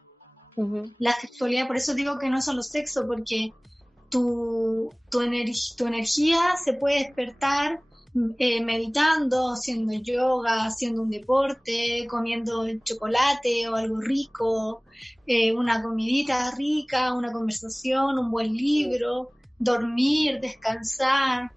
La sexualidad, por eso digo que no es solo sexo, porque tu, tu, tu energía se puede despertar eh, meditando, haciendo yoga, haciendo un deporte, comiendo chocolate o algo rico, eh, una comidita rica, una conversación, un buen libro, dormir, descansar,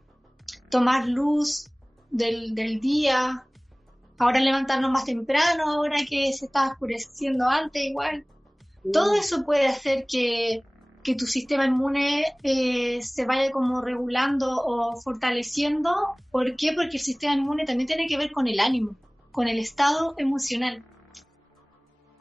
tomar luz del, del día, ahora levantarnos más temprano, ahora que se está oscureciendo antes igual. Todo eso puede hacer que, que tu sistema inmune eh, se vaya como regulando o fortaleciendo. ¿Por qué? Porque el sistema inmune también tiene que ver con el ánimo, con el estado emocional.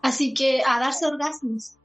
Así que a darse orgasmos.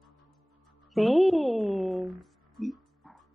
Sí.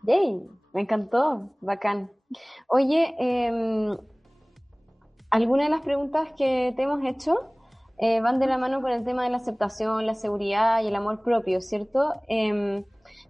Yay, me encantó, bacán. Oye, em, algunas de las preguntas que te hemos hecho eh, van de la mano con el tema de la aceptación, la seguridad y el amor propio, ¿cierto? Em,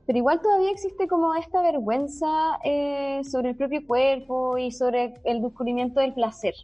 pero igual todavía existe como esta vergüenza eh, sobre el propio cuerpo y sobre el descubrimiento del placer.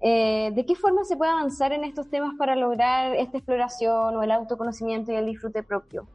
Eh, ¿De qué forma se puede avanzar en estos temas para lograr esta exploración o el autoconocimiento y el disfrute propio?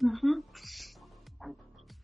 Ujú.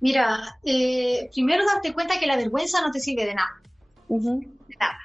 Mira, eh, primero darte cuenta que la vergüenza no te sirve de nada, Ujú. de nada.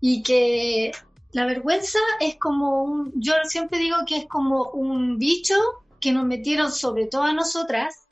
Y que la vergüenza es como un, yo siempre digo que es como un bicho que nos metieron sobre todo a nosotras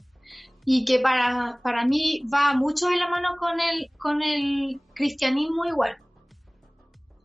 y que para, para mí va mucho de la mano con el, con el cristianismo igual.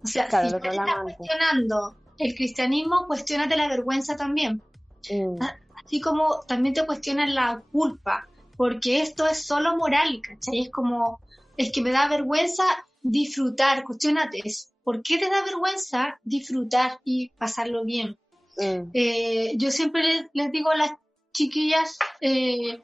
O sea, Claro, si tú estás cuestionando el cristianismo, cuestionate la vergüenza también. Mm, así como también te cuestionan la culpa, porque esto es solo moral, ¿cachai? Es como, es que me da vergüenza disfrutar, cuestionate, es, ¿por qué te da vergüenza disfrutar y pasarlo bien? mm, Eh, yo siempre les, les digo a las chiquillas, eh,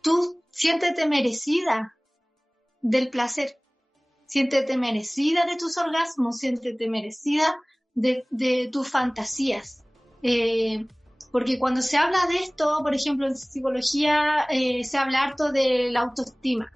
tú siéntete merecida del placer, siéntete merecida de tus orgasmos, siéntete merecida de, de tus fantasías. Eh, porque cuando se habla de esto, por ejemplo, en psicología eh, se habla harto de la autoestima,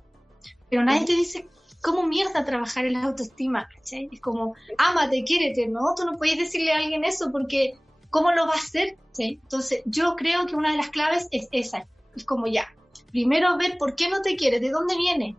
pero nadie te dice cómo mierda trabajar en la autoestima, ¿cachai? Es como, ámate, quiérete, ¿no? Tú no puedes decirle a alguien eso porque ¿cómo lo va a hacer? ¿Sí? Entonces, yo creo que una de las claves es esa. Es como ya, primero ver por qué no te quieres, de dónde viene.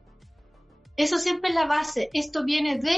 Eso siempre es la base. Esto viene de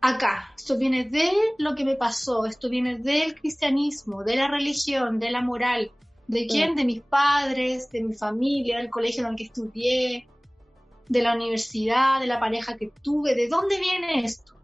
acá, esto viene de lo que me pasó, esto viene del cristianismo, de la religión, de la moral. ¿De quién? De mis padres, de mi familia, del colegio en el que estudié, de la universidad, de la pareja que tuve. ¿De dónde viene esto?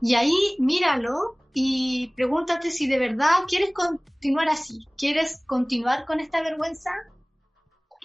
Y ahí míralo y pregúntate si de verdad quieres continuar así, quieres continuar con esta vergüenza.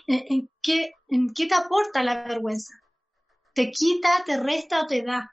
¿En, qué, ¿En qué te aporta la vergüenza? ¿Te quita, te resta o te da?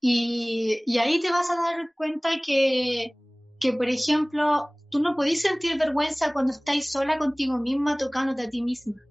Y, y ahí te vas a dar cuenta que, que, por ejemplo, tú no podés sentir vergüenza cuando estás sola contigo misma tocándote a ti misma.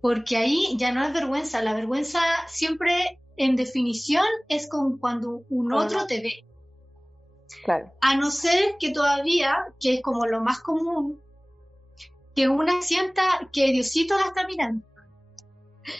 Porque ahí ya no es vergüenza, la vergüenza siempre en definición es con cuando un otro. te ve. claro. A no ser que todavía, que es como lo más común, que una sienta que Diosito la está mirando,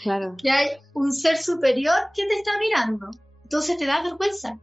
Claro. que hay un ser superior que te está mirando. Entonces te da vergüenza.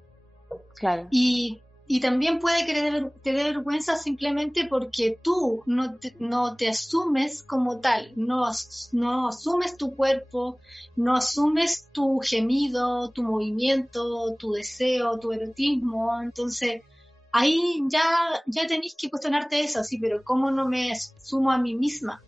Claro. Y, y también puede que te dé- vergüenza simplemente porque tú no te, no te asumes como tal, no, as- no asumes tu cuerpo, no asumes tu gemido, tu movimiento, tu deseo, tu erotismo. Entonces ahí ya, ya tenéis que cuestionarte eso, sí, pero ¿cómo no me asumo a mí misma?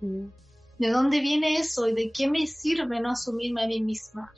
Mm, ¿De dónde viene eso y de qué me sirve no asumirme a mí misma?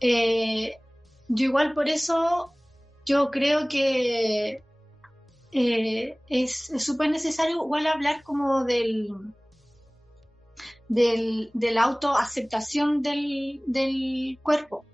Eh, yo igual por eso, yo creo que eh, es súper necesario igual hablar como del, del, de la autoaceptación del, del cuerpo.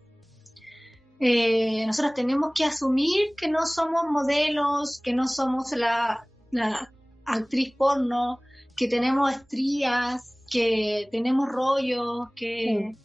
Eh, nosotros tenemos que asumir que no somos modelos, que no somos la, la actriz porno, que tenemos estrías, que tenemos rollos, que,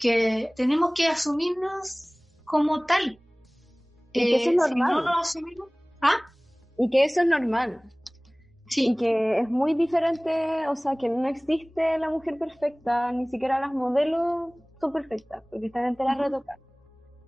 que tenemos que asumirnos como tal. Y que eso es si normal. no nos asumimos, ¿ah? Y que eso es normal. Y Sí, que es muy diferente, o sea, que no existe la mujer perfecta, ni siquiera las modelos son perfectas, porque están enteras retocadas.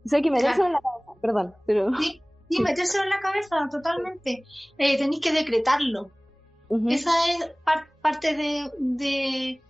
O sea, hay que meterse Claro. en la cabeza, perdón, pero... sí, sí, metérselo en la cabeza totalmente. Eh, tenéis que decretarlo. Esa es par- parte de, de,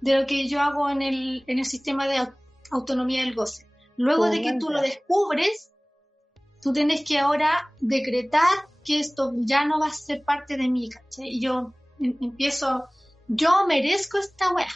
de lo que yo hago en el, en el sistema de au- autonomía del goce. Luego de que tú lo descubres, tú tienes que ahora decretar que esto ya no va a ser parte de mí, ¿cachai? Y yo em- empiezo, yo merezco esta weá,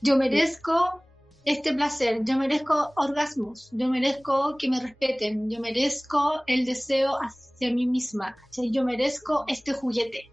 yo merezco este placer, yo merezco orgasmos, yo merezco que me respeten, yo merezco el deseo hacia mí misma, ¿cachai? Yo merezco este juguete,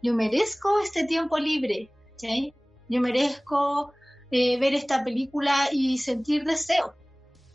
yo merezco este tiempo libre, ¿cachai? Yo merezco eh, ver esta película y sentir deseo,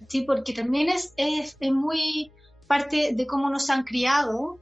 ¿sí? Porque también es, es, es muy parte de cómo nos han criado,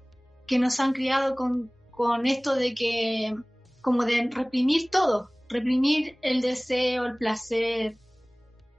que nos han criado con, con esto de que, como de reprimir todo, reprimir el deseo, el placer.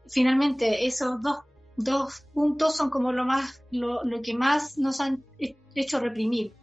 Finalmente, esos dos, dos puntos son como lo más, lo, lo que más nos han he- hecho reprimir.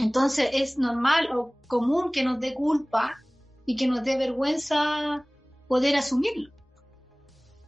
Entonces es normal o común que nos dé culpa y que nos dé vergüenza poder asumirlo.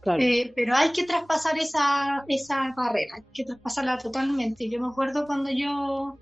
Claro. Eh, pero hay que traspasar esa, esa barrera, hay que traspasarla totalmente. Yo me acuerdo cuando yo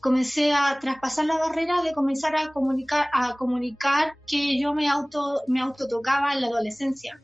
comencé a traspasar la barrera de comenzar a comunicar, a comunicar que yo me auto, me autotocaba en la adolescencia.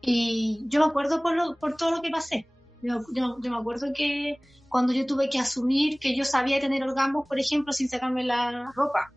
Y yo me acuerdo por, lo- por todo lo que pasé. Yo, yo, yo me acuerdo que cuando yo tuve que asumir que yo sabía tener orgasmos, por ejemplo, sin sacarme la ropa.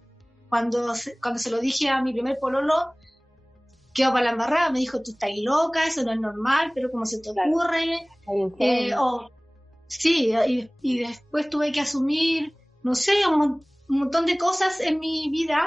Cuando, cuando se lo dije a mi primer pololo, quedó para la embarrada, me dijo, tú estás loca, eso no es normal, pero como se te ocurre, eh, o- sí, y, y después tuve que asumir, no sé, un montón de cosas en mi vida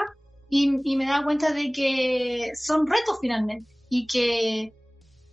y, y me daba cuenta de que son retos finalmente y que,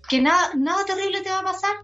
que nada, nada terrible te va a pasar,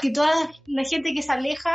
que toda la gente que se aleja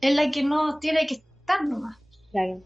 es la que no tiene que estar nomás. Claro.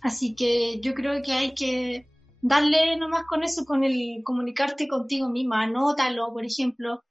Así que yo creo que hay que darle nomás con eso, con el comunicarte contigo misma, anótalo, por ejemplo.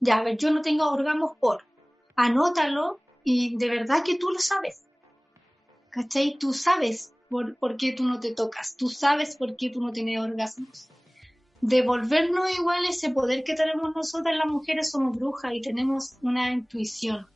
Ya, a ver, yo no tengo orgasmos por. Anótalo y de verdad que tú lo sabes. ¿Cachai? Tú sabes por, por qué tú no te tocas. Tú sabes por qué tú no tienes orgasmos. Devolvernos igual ese poder que tenemos nosotras las mujeres, somos brujas y tenemos una intuición.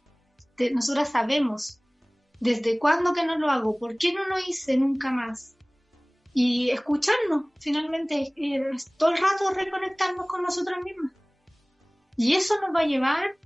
Nosotras sabemos desde cuándo que no lo hago, por qué no lo hice nunca más. Y escucharnos, finalmente, es todo el rato reconectarnos con nosotras mismas. Y eso nos va a llevar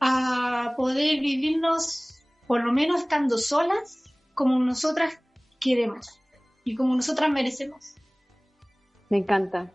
a poder vivirnos, por lo menos estando solas, como nosotras queremos y como nosotras merecemos. Me encanta.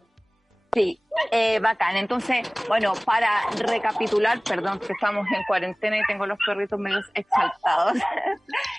Sí, eh, bacán. Entonces, bueno, para recapitular, perdón, que estamos en cuarentena y tengo los perritos medio exaltados.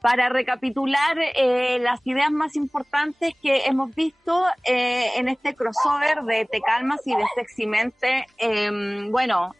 para recapitular eh, las ideas más importantes que hemos visto eh, en este crossover de Te Calmas y de Seximente. Eh, bueno,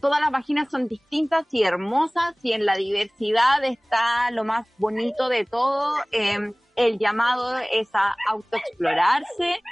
todas las vaginas son distintas y hermosas y en la diversidad está lo más bonito de todo. Eh, el llamado es a autoexplorarse,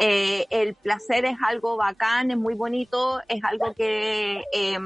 eh, el placer es algo bacán, es muy bonito, es algo que eh,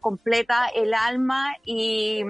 completa el alma y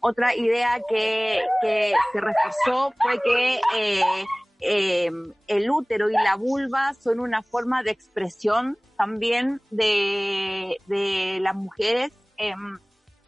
otra idea que, que se reforzó fue que eh, eh, el útero y la vulva son una forma de expresión también de, de las mujeres eh,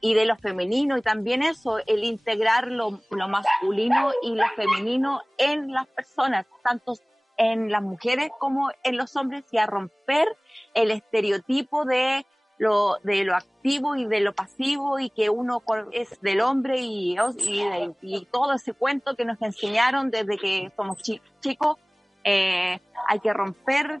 y de lo femenino y también eso, el integrar lo, lo masculino y lo femenino en las personas, tanto en las mujeres como en los hombres y a romper el estereotipo de lo, de lo activo y de lo pasivo y que uno es del hombre y, y, y todo ese cuento que nos enseñaron desde que somos chi- chicos, eh, hay que romper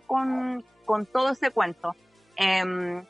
con, con todo ese cuento. Em,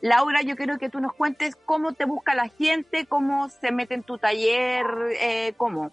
Laura, yo quiero que tú nos cuentes cómo te busca la gente, cómo se mete en tu taller, eh, cómo.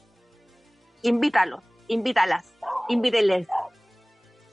Invítalos, invítalas, invíteles.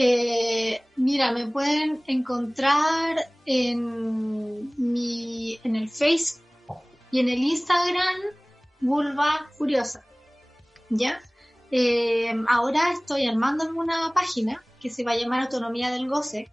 Eh, mira, me pueden encontrar en mi en el Facebook y en el Instagram Vulva Furiosa. ¿Ya? Eh, ahora estoy armándome una página que se va a llamar Autonomía del Goce,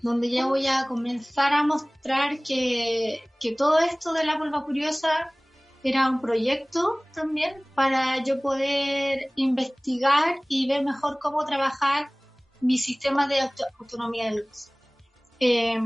donde ya voy a comenzar a mostrar que, que todo esto de la vulva furiosa era un proyecto también para yo poder investigar y ver mejor cómo trabajar mi sistema de auto- autonomía del goce. Eh,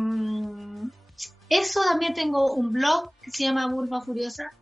eso también tengo un blog que se llama Vulva Furiosa.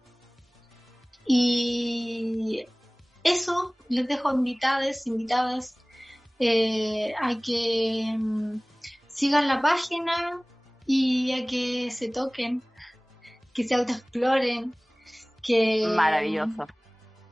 Y eso les dejo invitadas, invitadas eh, a que mm, sigan la página y a que se toquen, que se autoexploren, que Maravilloso.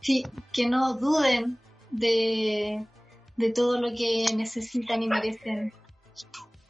sí, que no duden de, de todo lo que necesitan y merecen.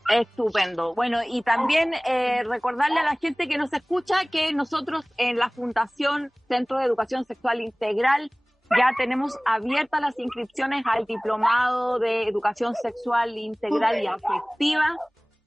Estupendo. Bueno, y también eh, recordarle a la gente que nos escucha que nosotros en la Fundación Centro de Educación Sexual Integral ya tenemos abiertas las inscripciones al Diplomado de Educación Sexual Integral y Afectiva,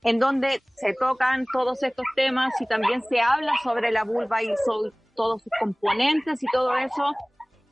en donde se tocan todos estos temas y también se habla sobre la vulva y so- todos sus componentes y todo eso.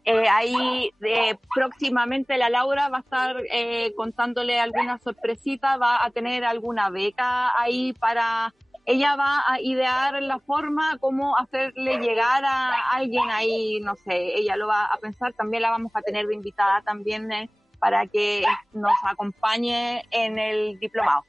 Eh, ahí eh, próximamente la Laura va a estar eh, contándole alguna sorpresita, va a tener alguna beca ahí para... Ella va a idear la forma cómo hacerle llegar a alguien ahí, no sé, ella lo va a pensar, también la vamos a tener de invitada también eh, para que nos acompañe en el diplomado.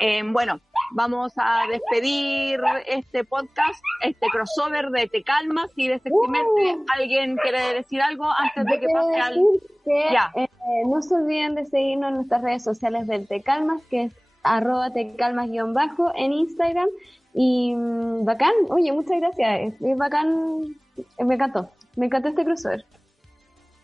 Eh, bueno, vamos a despedir este podcast, este crossover de Te Calmas y de Sexymente. ¿Alguien quiere decir algo antes de que pase al...? que Ya. eh, no se olviden de seguirnos en nuestras redes sociales del Tecalmas, que es arroba tecalmas-bajo en Instagram. Y mm, bacán, oye, muchas gracias. Es, bacán, me encantó, me encantó este crossover.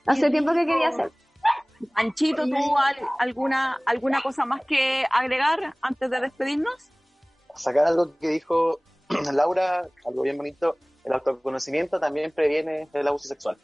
Hace tiempo que quería hacer. Anchito, ¿tú al- alguna, alguna cosa más que agregar antes de despedirnos? Sacar algo que dijo Laura, algo bien bonito, el autoconocimiento también previene el abuso sexual.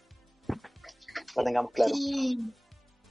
Lo tengamos claro. Sí,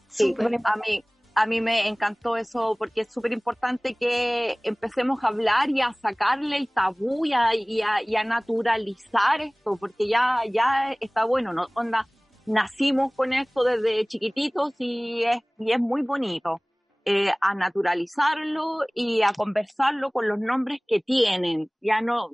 Sí, a mí, a mí me encantó eso porque es súper importante que empecemos a hablar y a sacarle el tabú y a, y a- y a naturalizar esto, porque ya, ya está bueno, ¿no? Onda, nacimos con esto desde chiquititos y es, y es muy bonito. eh, a naturalizarlo y a conversarlo con los nombres que tienen. Ya no,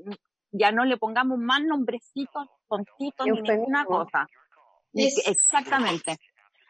ya no le pongamos más nombrecitos, tontitos, ni ninguna cosa. Es- exactamente.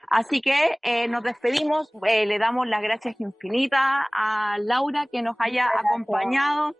Así que eh, nos despedimos, eh, le damos las gracias infinitas a Laura que nos haya acompañado,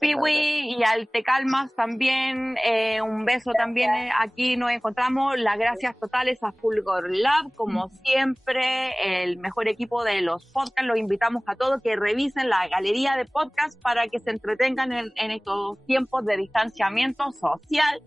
Piwi y al Te Calmas también, eh, un beso también, eh, aquí nos encontramos, las gracias totales a Fulgor Lab, como siempre, el mejor equipo de los podcasts, los invitamos a todos que revisen la galería de podcasts para que se entretengan en, en estos tiempos de distanciamiento social.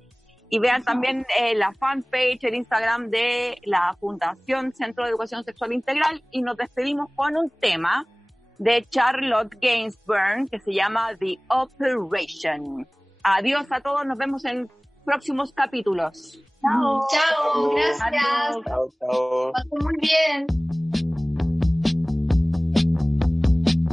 Y vean también eh, la fanpage, el Instagram de la Fundación Centro de Educación Sexual Integral. Y nos despedimos con un tema de Charlotte Gainsbourg que se llama The Operation. Adiós a todos, nos vemos en próximos capítulos. Chao. Chao, gracias. Adiós. Chao, chao. Pasó muy bien.